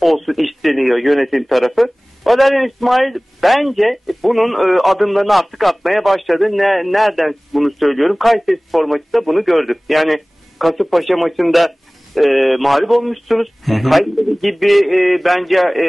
olsun isteniyor yönetim tarafı. Valerian İsmail bence bunun e, adımlarını artık atmaya başladı. Ne, nereden bunu söylüyorum? Kayseri Spor maçında bunu gördük. Yani Kasımpaşa maçında e, mağlup olmuşsunuz. Kayseri gibi e, bence e,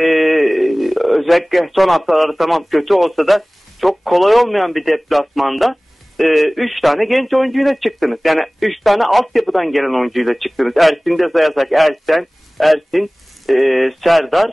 özellikle son haftaları tamam kötü olsa da çok kolay olmayan bir deplasmanda 3 tane genç oyuncuyla çıktınız. Yani 3 tane altyapıdan gelen oyuncuyla çıktınız. Ersin de sayarsak Ersen, Ersin, e, Serdar,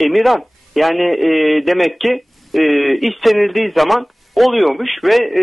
Emirhan. Yani e, demek ki e, istenildiği zaman oluyormuş ve e,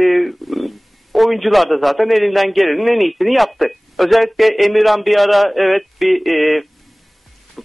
oyuncular da zaten elinden gelenin en iyisini yaptı. Özellikle Emirhan bir ara evet bir e,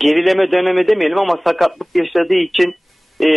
gerileme dönemi demeyelim ama sakatlık yaşadığı için e,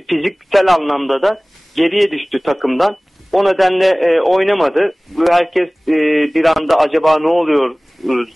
fiziksel anlamda da geriye düştü takımdan. O nedenle e, oynamadı. Herkes e, bir anda acaba ne oluyor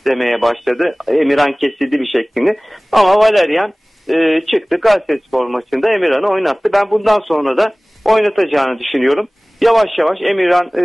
demeye başladı. Emirhan kesildi bir şeklinde. Ama Valerian e, çıktı Kayserispor maçında Emirhan'ı oynattı. Ben bundan sonra da oynatacağını düşünüyorum. Yavaş yavaş Emirhan e,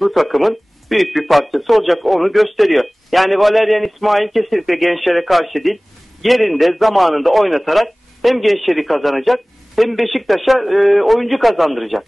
bu takımın büyük bir parçası olacak onu gösteriyor. Yani Valerian İsmail kesinlikle gençlere karşı değil. Yerinde zamanında oynatarak hem gençleri kazanacak hem Beşiktaş'a e, oyuncu kazandıracak.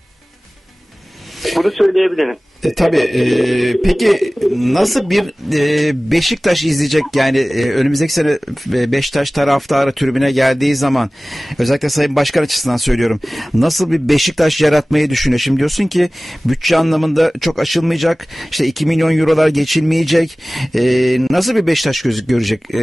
Bunu söyleyebilirim. E, tabii. E, peki nasıl bir e, Beşiktaş izleyecek yani e, önümüzdeki sene e, Beşiktaş taraftarı tribüne geldiği zaman özellikle Sayın Başkan açısından söylüyorum. Nasıl bir Beşiktaş yaratmayı düşünüyor? Şimdi diyorsun ki bütçe anlamında çok aşılmayacak. işte 2 milyon eurolar geçilmeyecek. E, nasıl bir Beşiktaş göz, görecek e,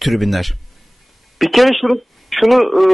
tribünler? Bir kere şunu şunu e,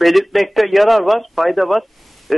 belirtmekte yarar var, fayda var. E,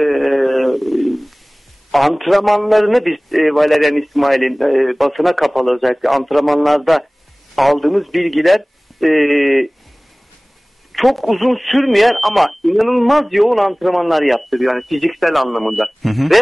antrenmanlarını biz e, Valerian İsmail'in e, basına kapalı özellikle antrenmanlarda aldığımız bilgiler e, çok uzun sürmeyen ama inanılmaz yoğun antrenmanlar yaptırıyor yani fiziksel anlamında. Hı hı. Ve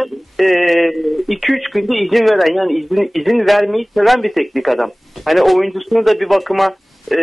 2-3 e, günde izin veren yani izin, izin vermeyi seven bir teknik adam. Hani oyuncusunu da bir bakıma e,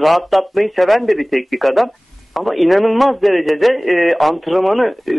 rahatlatmayı seven de bir teknik adam. Ama inanılmaz derecede e, antrenmanı e,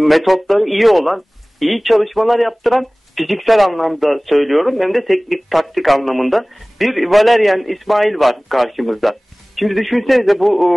metotları iyi olan iyi çalışmalar yaptıran fiziksel anlamda söylüyorum hem de teknik taktik anlamında bir Valerian İsmail var karşımızda. Şimdi düşünsenize bu e,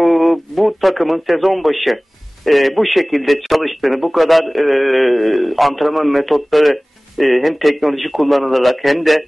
bu takımın sezon başı e, bu şekilde çalıştığını, bu kadar e, antrenman metotları hem teknoloji kullanılarak hem de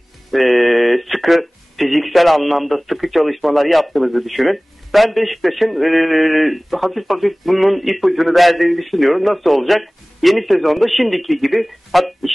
sıkı fiziksel anlamda sıkı çalışmalar yaptığınızı düşünün. Ben Beşiktaş'ın e, hafif hafif bunun ipucunu verdiğini düşünüyorum. Nasıl olacak? Yeni sezonda şimdiki gibi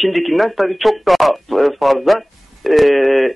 şimdikinden tabii çok daha e, fazla e,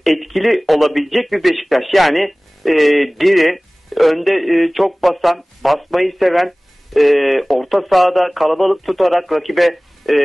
etkili olabilecek bir Beşiktaş. Yani e, diri, önde e, çok basan, basmayı seven, e, orta sahada kalabalık tutarak rakibe e,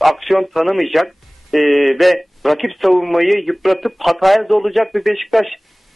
aksiyon tanımayacak e, ve rakip savunmayı yıpratıp hataya olacak bir Beşiktaş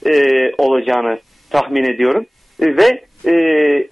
e, olacağını tahmin ediyorum. E, ve e,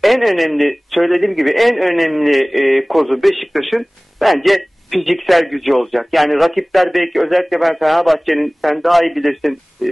en önemli söylediğim gibi en önemli e, kozu Beşiktaş'ın bence fiziksel gücü olacak. Yani rakipler belki özellikle ben Fenerbahçe'nin sen daha iyi bilirsin e,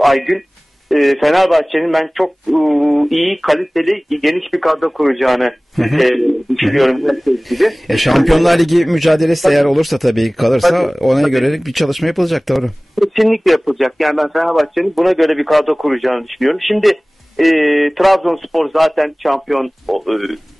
Aygün e, Fenerbahçe'nin ben çok e, iyi kaliteli geniş bir kadro kuracağını e, düşünüyorum. Gibi. E, Şampiyonlar Ligi mücadelesi eğer olursa tabii kalırsa tabii, ona tabii. göre bir çalışma yapılacak doğru. Kesinlikle yapılacak. Yani ben Fenerbahçe'nin buna göre bir kadro kuracağını düşünüyorum. Şimdi e, Trabzonspor zaten şampiyon e,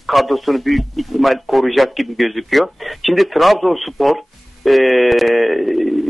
kadrosunu büyük ihtimal koruyacak gibi gözüküyor. Şimdi Trabzonspor e,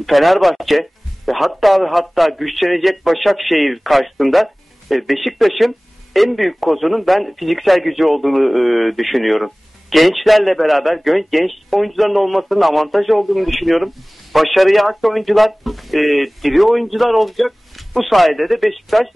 Fenerbahçe hatta ve hatta güçlenecek Başakşehir karşısında e, Beşiktaş'ın en büyük kozunun ben fiziksel gücü olduğunu e, düşünüyorum. Gençlerle beraber genç oyuncuların olmasının avantaj olduğunu düşünüyorum. Başarıya hak oyuncular, e, diri oyuncular olacak. Bu sayede de Beşiktaş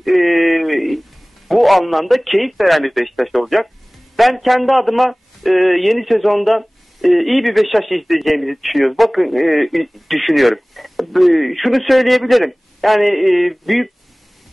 bu anlamda keyif veren bir Beşiktaş olacak. Ben kendi adıma yeni sezonda e, iyi bir Beşiktaş izleyeceğimizi düşünüyoruz. Bakın e, düşünüyorum. E, şunu söyleyebilirim. Yani e, büyük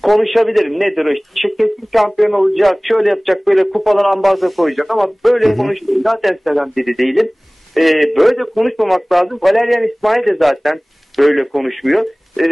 konuşabilirim. Nedir o işte? Kesin şampiyon olacak, şöyle yapacak, böyle kupalar ambarda koyacak ama böyle konuşmayı zaten seven biri değilim. E, böyle konuşmamak lazım. Valerian İsmail de zaten böyle konuşmuyor. E,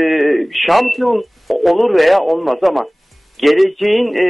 şampiyon olur veya olmaz ama geleceğin e,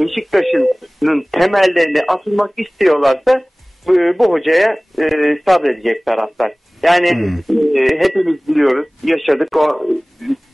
Beşiktaş'ın temellerini atılmak istiyorlarsa bu, hocaya e, sabredecek taraftar. Yani hmm. e, hepimiz biliyoruz, yaşadık o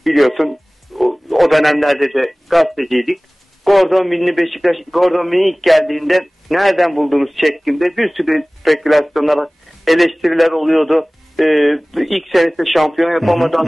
biliyorsun o, o dönemlerde de gazeteciydik. Gordon Mill'i Beşiktaş, Gordon Mill'i ilk geldiğinde nereden buldunuz şeklinde bir sürü spekülasyonlar, eleştiriler oluyordu. e, ilk senesi şampiyon yapamadan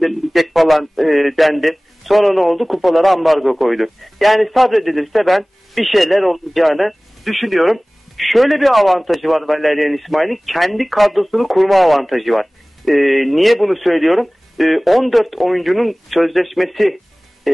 gidecek falan e, dendi. Sonra ne oldu? Kupalara ambargo koydu. Yani sabredilirse ben bir şeyler olacağını düşünüyorum. Şöyle bir avantajı var Valerian İsmail'in. Kendi kadrosunu kurma avantajı var. E, niye bunu söylüyorum? E, 14 oyuncunun sözleşmesi e,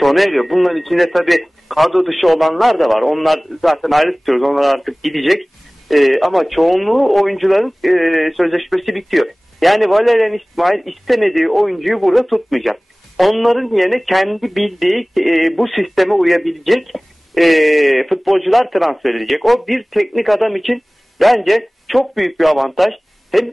sona eriyor. Bunların içinde tabii kadro dışı olanlar da var. Onlar zaten ayrı tutuyoruz. Onlar artık gidecek. E, ama çoğunluğu oyuncuların e, sözleşmesi bitiyor. Yani Valerian İsmail istemediği oyuncuyu burada tutmayacak. Onların yerine kendi bildiği e, bu sisteme uyabilecek e, futbolcular transfer edecek. O bir teknik adam için bence çok büyük bir avantaj. Hem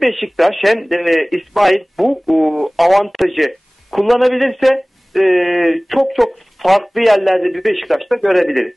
Beşiktaş hem e, İsmail bu e, avantajı kullanabilirse e, çok çok farklı yerlerde bir Beşiktaş'ta görebiliriz.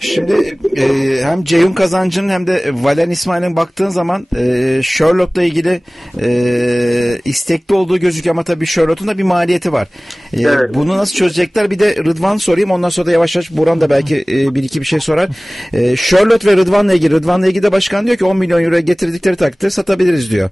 Şimdi e, hem Ceyhun Kazancı'nın hem de Valen İsmail'in baktığın zaman e, Charlotte'la ilgili e, istekli olduğu gözüküyor ama tabii Charlotte'un da bir maliyeti var. E, Evet. Bunu nasıl çözecekler? Bir de Rıdvan sorayım. Ondan sonra da yavaş yavaş Buran da belki e, bir iki bir şey sorar. E, Charlotte ve Rıdvan'la ilgili. Rıdvan'la ilgili de başkan diyor ki 10 milyon euroya getirdikleri takdirde satabiliriz diyor.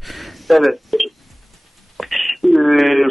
Evet. Ee,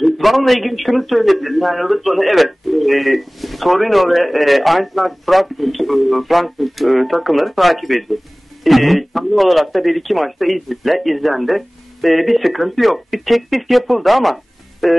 Rıdvan'la ilgili şunu söyleyebilirim. Yani Rıdvan'ı evet e, Torino ve e, Eintracht Frankfurt, e, Frankfurt e, takımları takip ediyor. E, canlı olarak da bir iki maçta izledi, izlendi. E, bir sıkıntı yok. Bir teklif yapıldı ama e,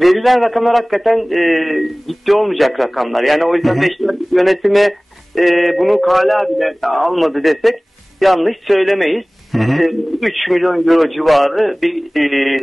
verilen rakamlar hakikaten e, ciddi olmayacak rakamlar. Yani o yüzden Beşiktaş yönetimi e, bunu kala bile almadı desek yanlış söylemeyiz. E, 3 milyon euro civarı bir e,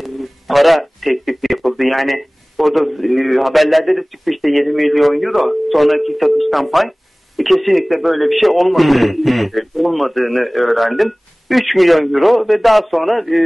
para teklifi yapıldı. Yani o da e, haberlerde de çıktı işte 20 milyon euro sonraki satıştan pay. E, kesinlikle böyle bir şey olmadığını, olmadığını öğrendim. 3 milyon euro ve daha sonra e,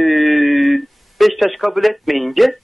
Beşiktaş kabul etmeyince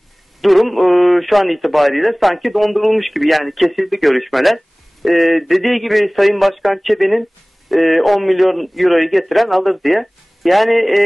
durum e, şu an itibariyle sanki dondurulmuş gibi yani kesildi görüşmeler. E, dediği gibi Sayın Başkan Çebi'nin e, 10 milyon euroyu getiren alır diye. Yani e,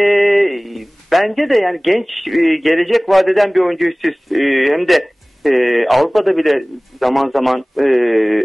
bence de yani genç e, gelecek vadeden bir oyuncuyu siz e, hem de e, Avrupa'da bile zaman zaman e,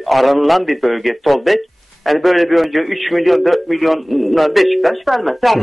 aranılan bir bölge sol bek. Yani böyle bir oyuncu 3 milyon 4 milyona Beşiktaş vermez. Yani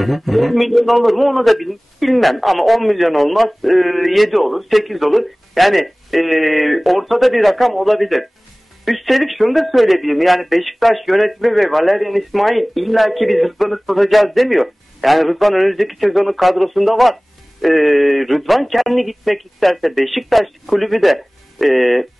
10 milyon olur mu onu da bil- bilmem ama 10 milyon olmaz e, 7 olur 8 olur. Yani e, ortada bir rakam olabilir. Üstelik şunu da söyleyebilirim. Yani Beşiktaş yönetimi ve Valerian İsmail illaki biz Rıdvan'ı satacağız demiyor. Yani Rıdvan önümüzdeki sezonun kadrosunda var. Ee, Rıdvan kendi gitmek isterse Beşiktaş kulübü de e,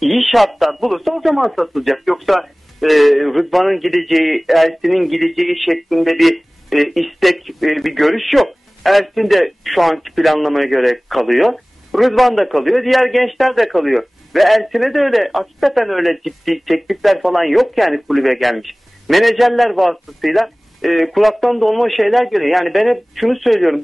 iyi şartlar bulursa o zaman satılacak. Yoksa e, Rıdvan'ın gideceği, Ersin'in gideceği şeklinde bir e, istek, e, bir görüş yok. Ersin de şu anki planlamaya göre kalıyor. Rıdvan da kalıyor. Diğer gençler de kalıyor. Ve Ersin'e de öyle hakikaten öyle ciddi teklifler falan yok yani kulübe gelmiş. Menajerler vasıtasıyla e, kulaktan dolma şeyler geliyor. Yani ben hep şunu söylüyorum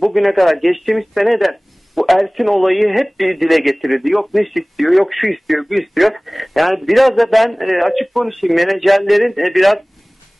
bugüne kadar geçtiğimiz sene de bu Ersin olayı hep bir dile getirildi. Yok ne istiyor, yok şu istiyor, bu istiyor. Yani biraz da ben e, açık konuşayım menajerlerin e, biraz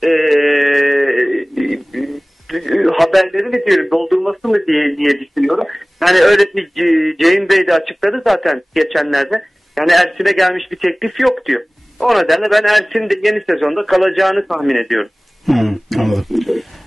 e, haberleri mi diyorum doldurması mı diye diye düşünüyorum. Yani öğretmen Ceyhun Bey de açıkladı zaten geçenlerde. Yani Ersin'e gelmiş bir teklif yok diyor. O nedenle ben Ersin'in de yeni sezonda kalacağını tahmin ediyorum. Hı, anladım.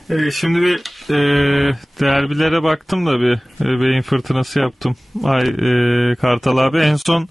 Ee, şimdi bir e, derbilere baktım da bir e, beyin fırtınası yaptım. Ay e, Kartal abi en son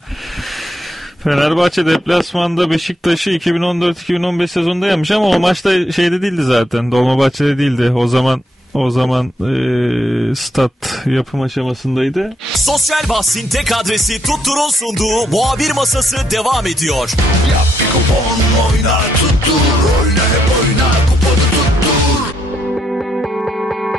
Fenerbahçe deplasmanda Beşiktaş'ı 2014-2015 sezonunda yenmiş ama o maçta şeyde değildi zaten. Dolmabahçe'de değildi. O zaman o zaman e, stat yapım aşamasındaydı. Sosyal bahsin tek adresi Tuttur'un sunduğu muhabir masası devam ediyor. Yap bir kupon oyna tuttur Oyna hep oyna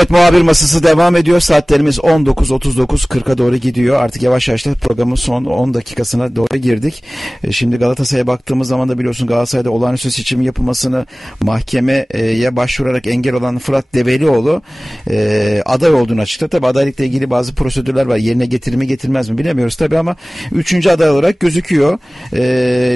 Evet muhabir masası devam ediyor. Saatlerimiz 19.39.40'a doğru gidiyor. Artık yavaş yavaş da programın son 10 dakikasına doğru girdik. E, Şimdi Galatasaray'a baktığımız zaman da biliyorsun Galatasaray'da olağanüstü seçim yapılmasını mahkemeye başvurarak engel olan Fırat Develioğlu e, aday olduğunu açıkladı. Tabi adaylıkla ilgili bazı prosedürler var. Yerine getirir mi getirmez mi bilemiyoruz tabi ama 3. aday olarak gözüküyor. E,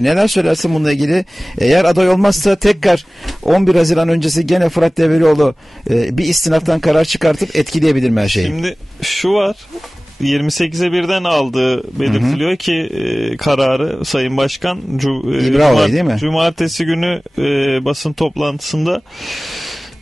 neler söylersin bununla ilgili? Eğer aday olmazsa tekrar 11 Haziran öncesi gene Fırat Develioğlu bir istinaftan karar çıkartıp etkileyebilir mi her şeyi? Şimdi şu var. 28'e birden aldığı belirtiliyor ki e, kararı Sayın Başkan cu- e, İbrahimo'yu değil mi? cumartesi günü e, basın toplantısında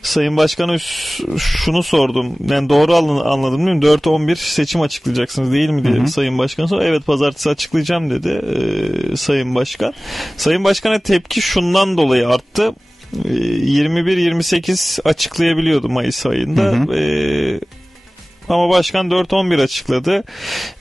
Sayın Başkan'a şunu sordum. Yani doğru anla- anladım değil mi? 4-11 seçim açıklayacaksınız değil mi diye Sayın Başkan sonra evet pazartesi açıklayacağım dedi e, Sayın Başkan. Sayın Başkan'a tepki şundan dolayı arttı. E, 21-28 açıklayabiliyordu Mayıs ayında. E, ama başkan 4-11 açıkladı.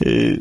E,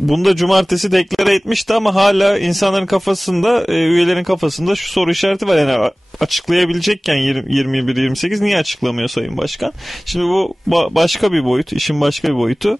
bunu da cumartesi deklare etmişti ama hala insanların kafasında, e, üyelerin kafasında şu soru işareti var. Yani açıklayabilecekken 21-28 niye açıklamıyor Sayın Başkan? Şimdi bu ba- başka bir boyut, işin başka bir boyutu.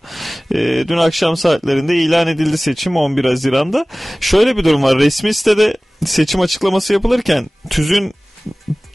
E, dün akşam saatlerinde ilan edildi seçim 11 Haziran'da. Şöyle bir durum var. Resmi sitede seçim açıklaması yapılırken tüzün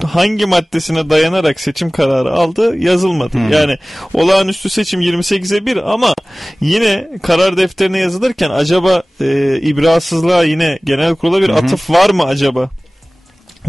hangi maddesine dayanarak seçim kararı aldı yazılmadı. Yani olağanüstü seçim 28'e 1 ama yine karar defterine yazılırken acaba e, ibrasızlığa yine genel kurula bir atıf var mı acaba?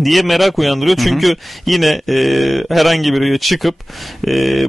diye merak uyandırıyor. Çünkü yine e, herhangi bir üye çıkıp e,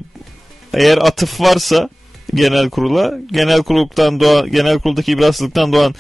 eğer atıf varsa genel kurula genel kuruluktan doğan genel kuruldaki ibrasızlıktan doğan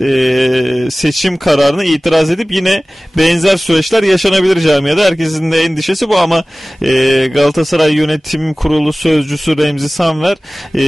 e, seçim kararına itiraz edip yine benzer süreçler yaşanabilir camiada. Herkesin de endişesi bu ama e, Galatasaray Yönetim Kurulu sözcüsü Remzi Sanver e,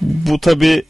bu tabi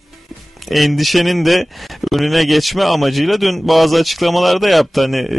endişenin de önüne geçme amacıyla dün bazı açıklamalarda yaptı. Hani e,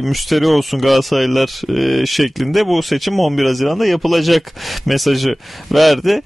müsteri olsun Galatasaraylılar e, şeklinde bu seçim 11 Haziran'da yapılacak mesajı verdi.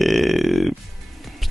E,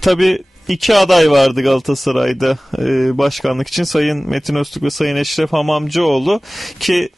Tabi iki aday vardı Galatasaray'da e, başkanlık için Sayın Metin Öztürk ve Sayın Eşref Hamamcıoğlu ki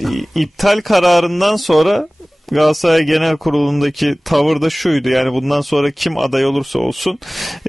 e, iptal kararından sonra Galatasaray Genel Kurulu'ndaki tavır da şuydu yani bundan sonra kim aday olursa olsun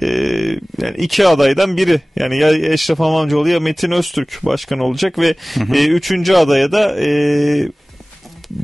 e, yani iki adaydan biri yani ya Eşref Hamamcıoğlu ya Metin Öztürk başkan olacak ve e, üçüncü adaya da e,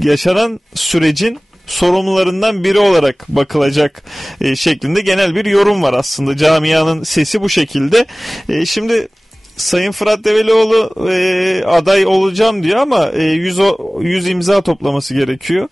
yaşanan sürecin sorumlularından biri olarak bakılacak e, şeklinde genel bir yorum var aslında. Camianın sesi bu şekilde. E, şimdi Sayın Fırat Develioğlu e, aday olacağım diyor ama e, 100, o- 100 imza toplaması gerekiyor.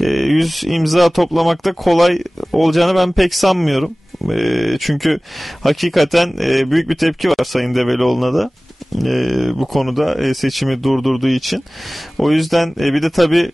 E, 100 imza toplamakta kolay olacağını ben pek sanmıyorum. E, çünkü hakikaten e, büyük bir tepki var Sayın Develioğlu'na da e, bu konuda e, seçimi durdurduğu için. O yüzden e, bir de tabii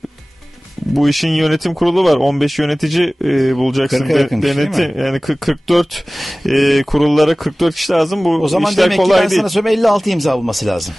bu işin yönetim kurulu var. 15 yönetici e, bulacaksın. 40'a yakın denetim yani 40 44 e, kurullara 44 kişi lazım. Bu O zaman işler demek ki kolay ben değil. sana söyleyeyim 56 imza bulması lazım.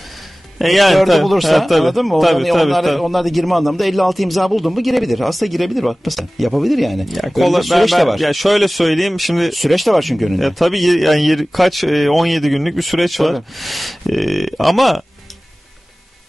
E yani, tabii, bulursa ha, tabii, anladın mı? Tabii, Onlar, tabii, onlar, tabii. onlar da girme anlamında 56 imza buldun mu girebilir. Aslında girebilir bak mesela. Yapabilir yani. Ya Önünde kolay, süreç ben, de var. Ya şöyle söyleyeyim şimdi Süreç de var çünkü önünde. ya tabii yani kaç e, 17 günlük bir süreç var. E, ama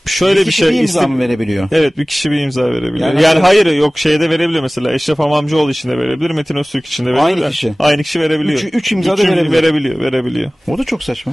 şöyle bir bir, şey bir imza mı verebiliyor? Evet bir kişi bir imza verebiliyor. Yani Yani, hayır- yok şeyde verebiliyor mesela Eşref Hamamcıoğlu için de verebilir, Metin Öztürk için de verebilir. Aynı kişi. Aynı kişi verebiliyor. Üç- üç imza da Üç verebiliyor. verebiliyor. Verebiliyor. O da çok saçma.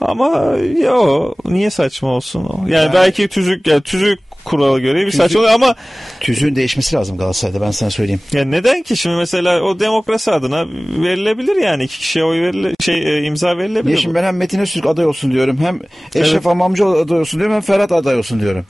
Ama yo niye saçma olsun o? Yani, Yani- belki tüzük yani tüzük kurala göre bir Tüzük- saçma oluyor ama Tüzüğün değişmesi lazım Galatasaray'da ben sana söyleyeyim. ya neden ki şimdi mesela o demokrasi adına verilebilir yani iki kişiye oy verilir şey e, imza verilebilir. Bu. şimdi ben hem Metin Öztürk aday olsun diyorum hem Eşref Evet. Amamcıoğlu aday olsun diyorum hem Ferhat aday olsun diyorum.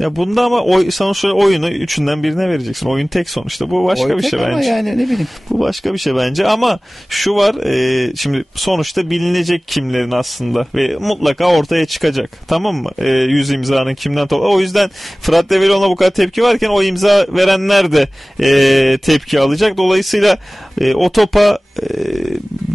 Ya bunda ama oy, sonuçta oyunu üçünden birine vereceksin. Oyun tek sonuçta. Bu başka Oy bir şey bence. yani ne bileyim. Bu başka bir şey bence ama şu var e, şimdi sonuçta bilinecek kimlerin aslında ve mutlaka ortaya çıkacak tamam mı? E, 100 imzanın kimden topla. O yüzden Fırat Develioğlu'na bu kadar tepki varken o imza verenler de e, tepki alacak. Dolayısıyla e, o topa e,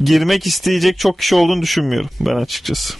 girmek isteyecek çok kişi olduğunu düşünmüyorum ben açıkçası.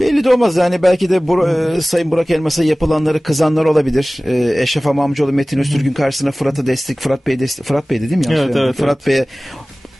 Belli de olmaz yani belki de Bur- e, Sayın Burak Elmas'a yapılanları kızanlar olabilir. E, Eşref Amamcıoğlu Metin Öztürk'ün karşısına Fırat'a destek Fırat Bey destek Fırat Bey dedim ya. Evet, evet, Fırat Bey'e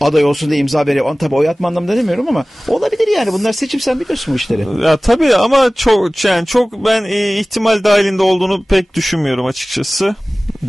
aday olsun diye imza veriyor. Tabii oy atma anlamında demiyorum ama olabilir yani. Bunlar seçim sen biliyorsun bu işleri. Ya tabii ama çok yani çok ben e, ihtimal dahilinde olduğunu pek düşünmüyorum açıkçası.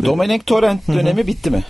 Domenek Torrent dönemi bitti mi?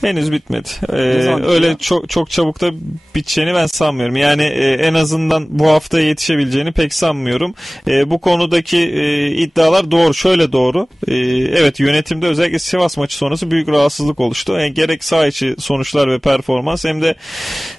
Henüz bitmedi. Ee, öyle bitiyor? çok çok çabuk da biteceğini ben sanmıyorum. Yani e, en azından bu hafta yetişebileceğini pek sanmıyorum. E, bu konudaki e, iddialar doğru. Şöyle doğru. E, evet yönetimde özellikle Sivas maçı sonrası büyük rahatsızlık oluştu. Yani gerek saha içi sonuçlar ve performans hem de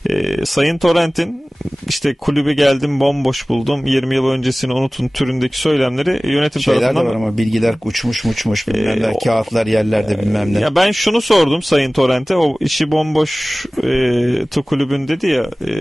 e, Sayın Torrent'in işte kulübü geldim bomboş buldum 20 yıl öncesini unutun türündeki söylemleri yönetim Şeyler de tarafından var ama bilgiler uçmuş muçmuş bilmem Ee, ne. o- Kağıtlar yerlerde bilmem ne. Ya ben şunu sordum Sayın Torrent'e Torrent'e o işi bomboş e, tu kulübün dedi ya e,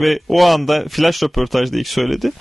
ve o anda flash röportajda ilk söyledi.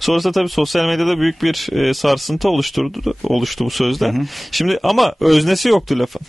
Sonrasında tabii sosyal medyada büyük bir e, sarsıntı oluşturdu oluştu bu sözden. Şimdi ama öznesi yoktu lafın.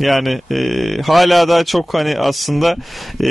Yani e, hala da çok hani aslında e,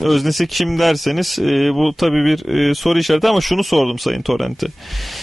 öznesi kim derseniz e, bu tabii bir e, soru işareti ama şunu sordum Sayın Torrent'e.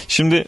Şimdi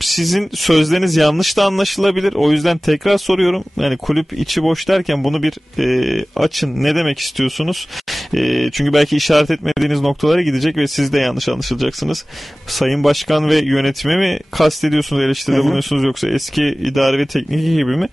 sizin sözleriniz yanlış da anlaşılabilir. O yüzden tekrar soruyorum. Yani kulüp içi boş derken bunu bir e, açın. Ne demek istiyorsunuz? E, çünkü belki işaret etmediğiniz noktalara gidecek ve siz de yanlış anlaşılacaksınız. Sayın Başkan ve yönetime mi kastediyorsunuz, eleştiride bulunuyorsunuz yoksa eski idare ve teknik gibi mi?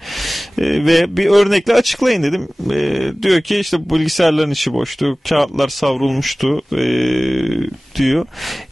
E, ve bir örnekle açıklayın dedim. E, diyor ki işte bilgisayarların içi boştu, kağıtlar savrulmuştu e, diyor.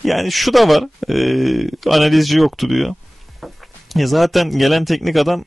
Yani şu da var. E, analizci yoktu diyor. Zaten gelen teknik adam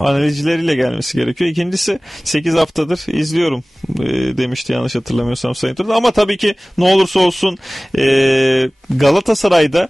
analizcileriyle gelmesi gerekiyor. İkincisi 8 haftadır izliyorum e, demişti yanlış hatırlamıyorsam Sayın Turda. Ama tabii ki ne olursa olsun e, Galatasaray'da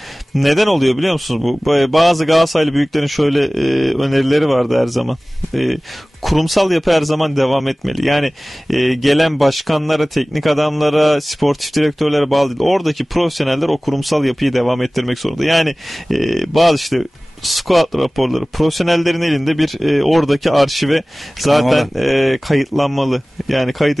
neden oluyor biliyor musunuz bu? Bazı Galatasaraylı büyüklerin şöyle e, önerileri vardı her zaman. E, kurumsal yapı her zaman devam etmeli. Yani e, gelen başkanlara, teknik adamlara, sportif direktörlere bağlı değil. Oradaki profesyoneller o kurumsal yapıyı devam ettirmek zorunda. Yani e, bazı işte squat raporları profesyonellerin elinde bir e, oradaki arşive zaten e, kayıtlanmalı. Yani kayıt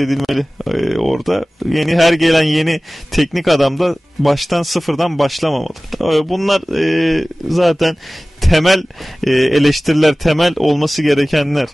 edilmeli e, orada. Yeni her gelen yeni teknik adam da baştan sıfırdan başlamamalı. E, bunlar e, zaten temel e, eleştiriler, temel olması gerekenler.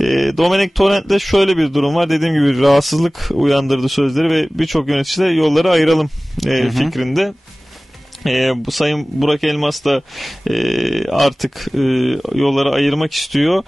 E, Dominic Torrent'te şöyle bir durum var. Dediğim gibi rahatsızlık uyandırdı sözleri ve birçok yönetici de yolları ayıralım e, hı hı. fikrinde. E, Sayın Burak Elmas da e, artık e, yolları ayırmak istiyor.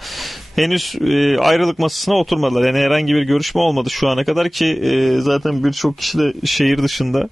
Henüz e, ayrılık masasına oturmadılar. Yani herhangi bir görüşme olmadı şu ana kadar ki e, zaten birçok kişi de şehir dışında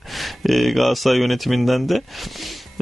e, Galatasaray yönetiminden de.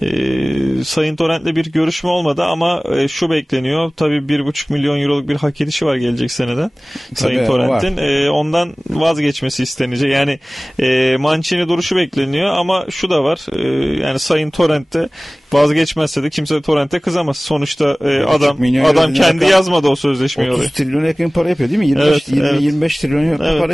E, Sayın Torrent'le bir görüşme olmadı ama e, şu bekleniyor. Tabii bir buçuk milyon euroluk bir hak edişi var gelecek seneden. Tabii, Sayın Torrent'in. E, ondan vazgeçmesi istenecek. Yani e, Mancini duruşu bekleniyor ama şu da var. E, yani Sayın Torrent'te vazgeçmezse de kimse Torrent'e kızamaz. Sonuçta e, adam adam kendi yakın, yazmadı o sözleşmeyi 30 oraya. trilyon yakın para yapıyor değil mi? 25 evet, 20, evet. 25 trilyon yakın evet. para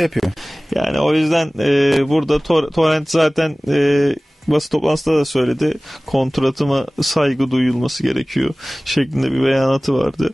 yapıyor. Yani o yüzden e, burada Tor Torrent zaten e, basın toplantısında da söyledi. Kontratıma saygı duyulması gerekiyor şeklinde bir beyanatı vardı.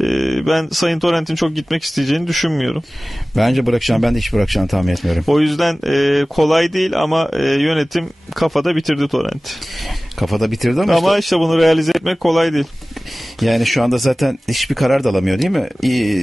Ee, ben Sayın Torrent'in çok gitmek isteyeceğini düşünmüyorum. Bence bırakacağını ben de hiç bırakacağını tahmin etmiyorum. O yüzden e, kolay değil ama e, yönetim kafada bitirdi Torrent. Kafada bitirdi ama, ama işte, işte bunu realize etmek kolay değil. Yani şu anda zaten hiçbir karar da alamıyor değil mi?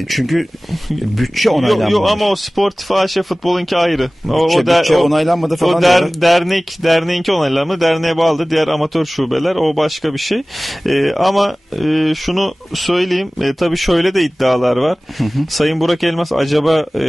Çünkü bütçe onaylanmadı. Yok, yok ama o Sportif AŞ futbolunki ayrı. Bütçe, o, o, der, bütçe onaylanmadı falan. O der, dernek, derneğinki onaylanmadı. Derneğe bağlı diğer amatör şubeler. O başka bir şey. Ee, ama e, şunu söyleyeyim. E, tabii şöyle de iddialar var. Hı hı. Sayın Burak Elmas acaba e,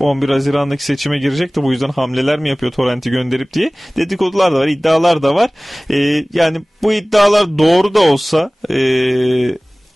11 Haziran'daki seçime girecek de bu yüzden hamleler mi yapıyor Torrent'i gönderip diye dedikodular da var, iddialar da var. E, yani bu iddialar doğru da olsa e,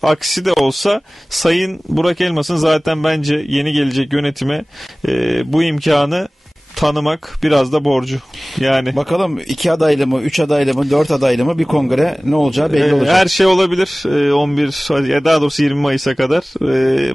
aksi de olsa Sayın Burak Elmas'ın zaten bence yeni gelecek yönetime e, bu imkanı tanımak biraz da borcu. Yani bakalım iki adaylı mı, üç adaylı mı, dört adaylı mı bir kongre ne olacağı belli e, olacak. Her şey olabilir. E, 11 ya daha doğrusu 20 Mayıs'a kadar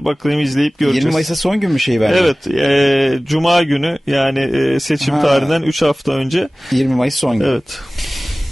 bakalım izleyip göreceğiz. 20 Mayıs'a son gün mü şey verdi? Evet. E, Cuma günü yani e, seçim ha. tarihinden 3 hafta önce. 20 Mayıs son gün. Evet.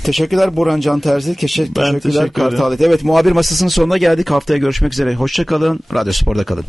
Teşekkürler Burhan Can Terzi. Teşekkür, ben teşekkürler teşekkür Kartal Evet muhabir masasının sonuna geldik. Haftaya görüşmek üzere. Hoşçakalın. Radyo Spor'da kalın.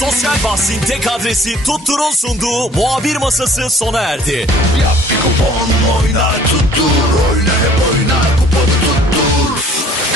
Sosyal bahsin tek adresi tutturun sunduğu muhabir masası sona erdi. Yap bir kupon oyna tuttur oyna hep oyna.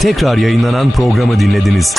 Tekrar yayınlanan programı dinlediniz.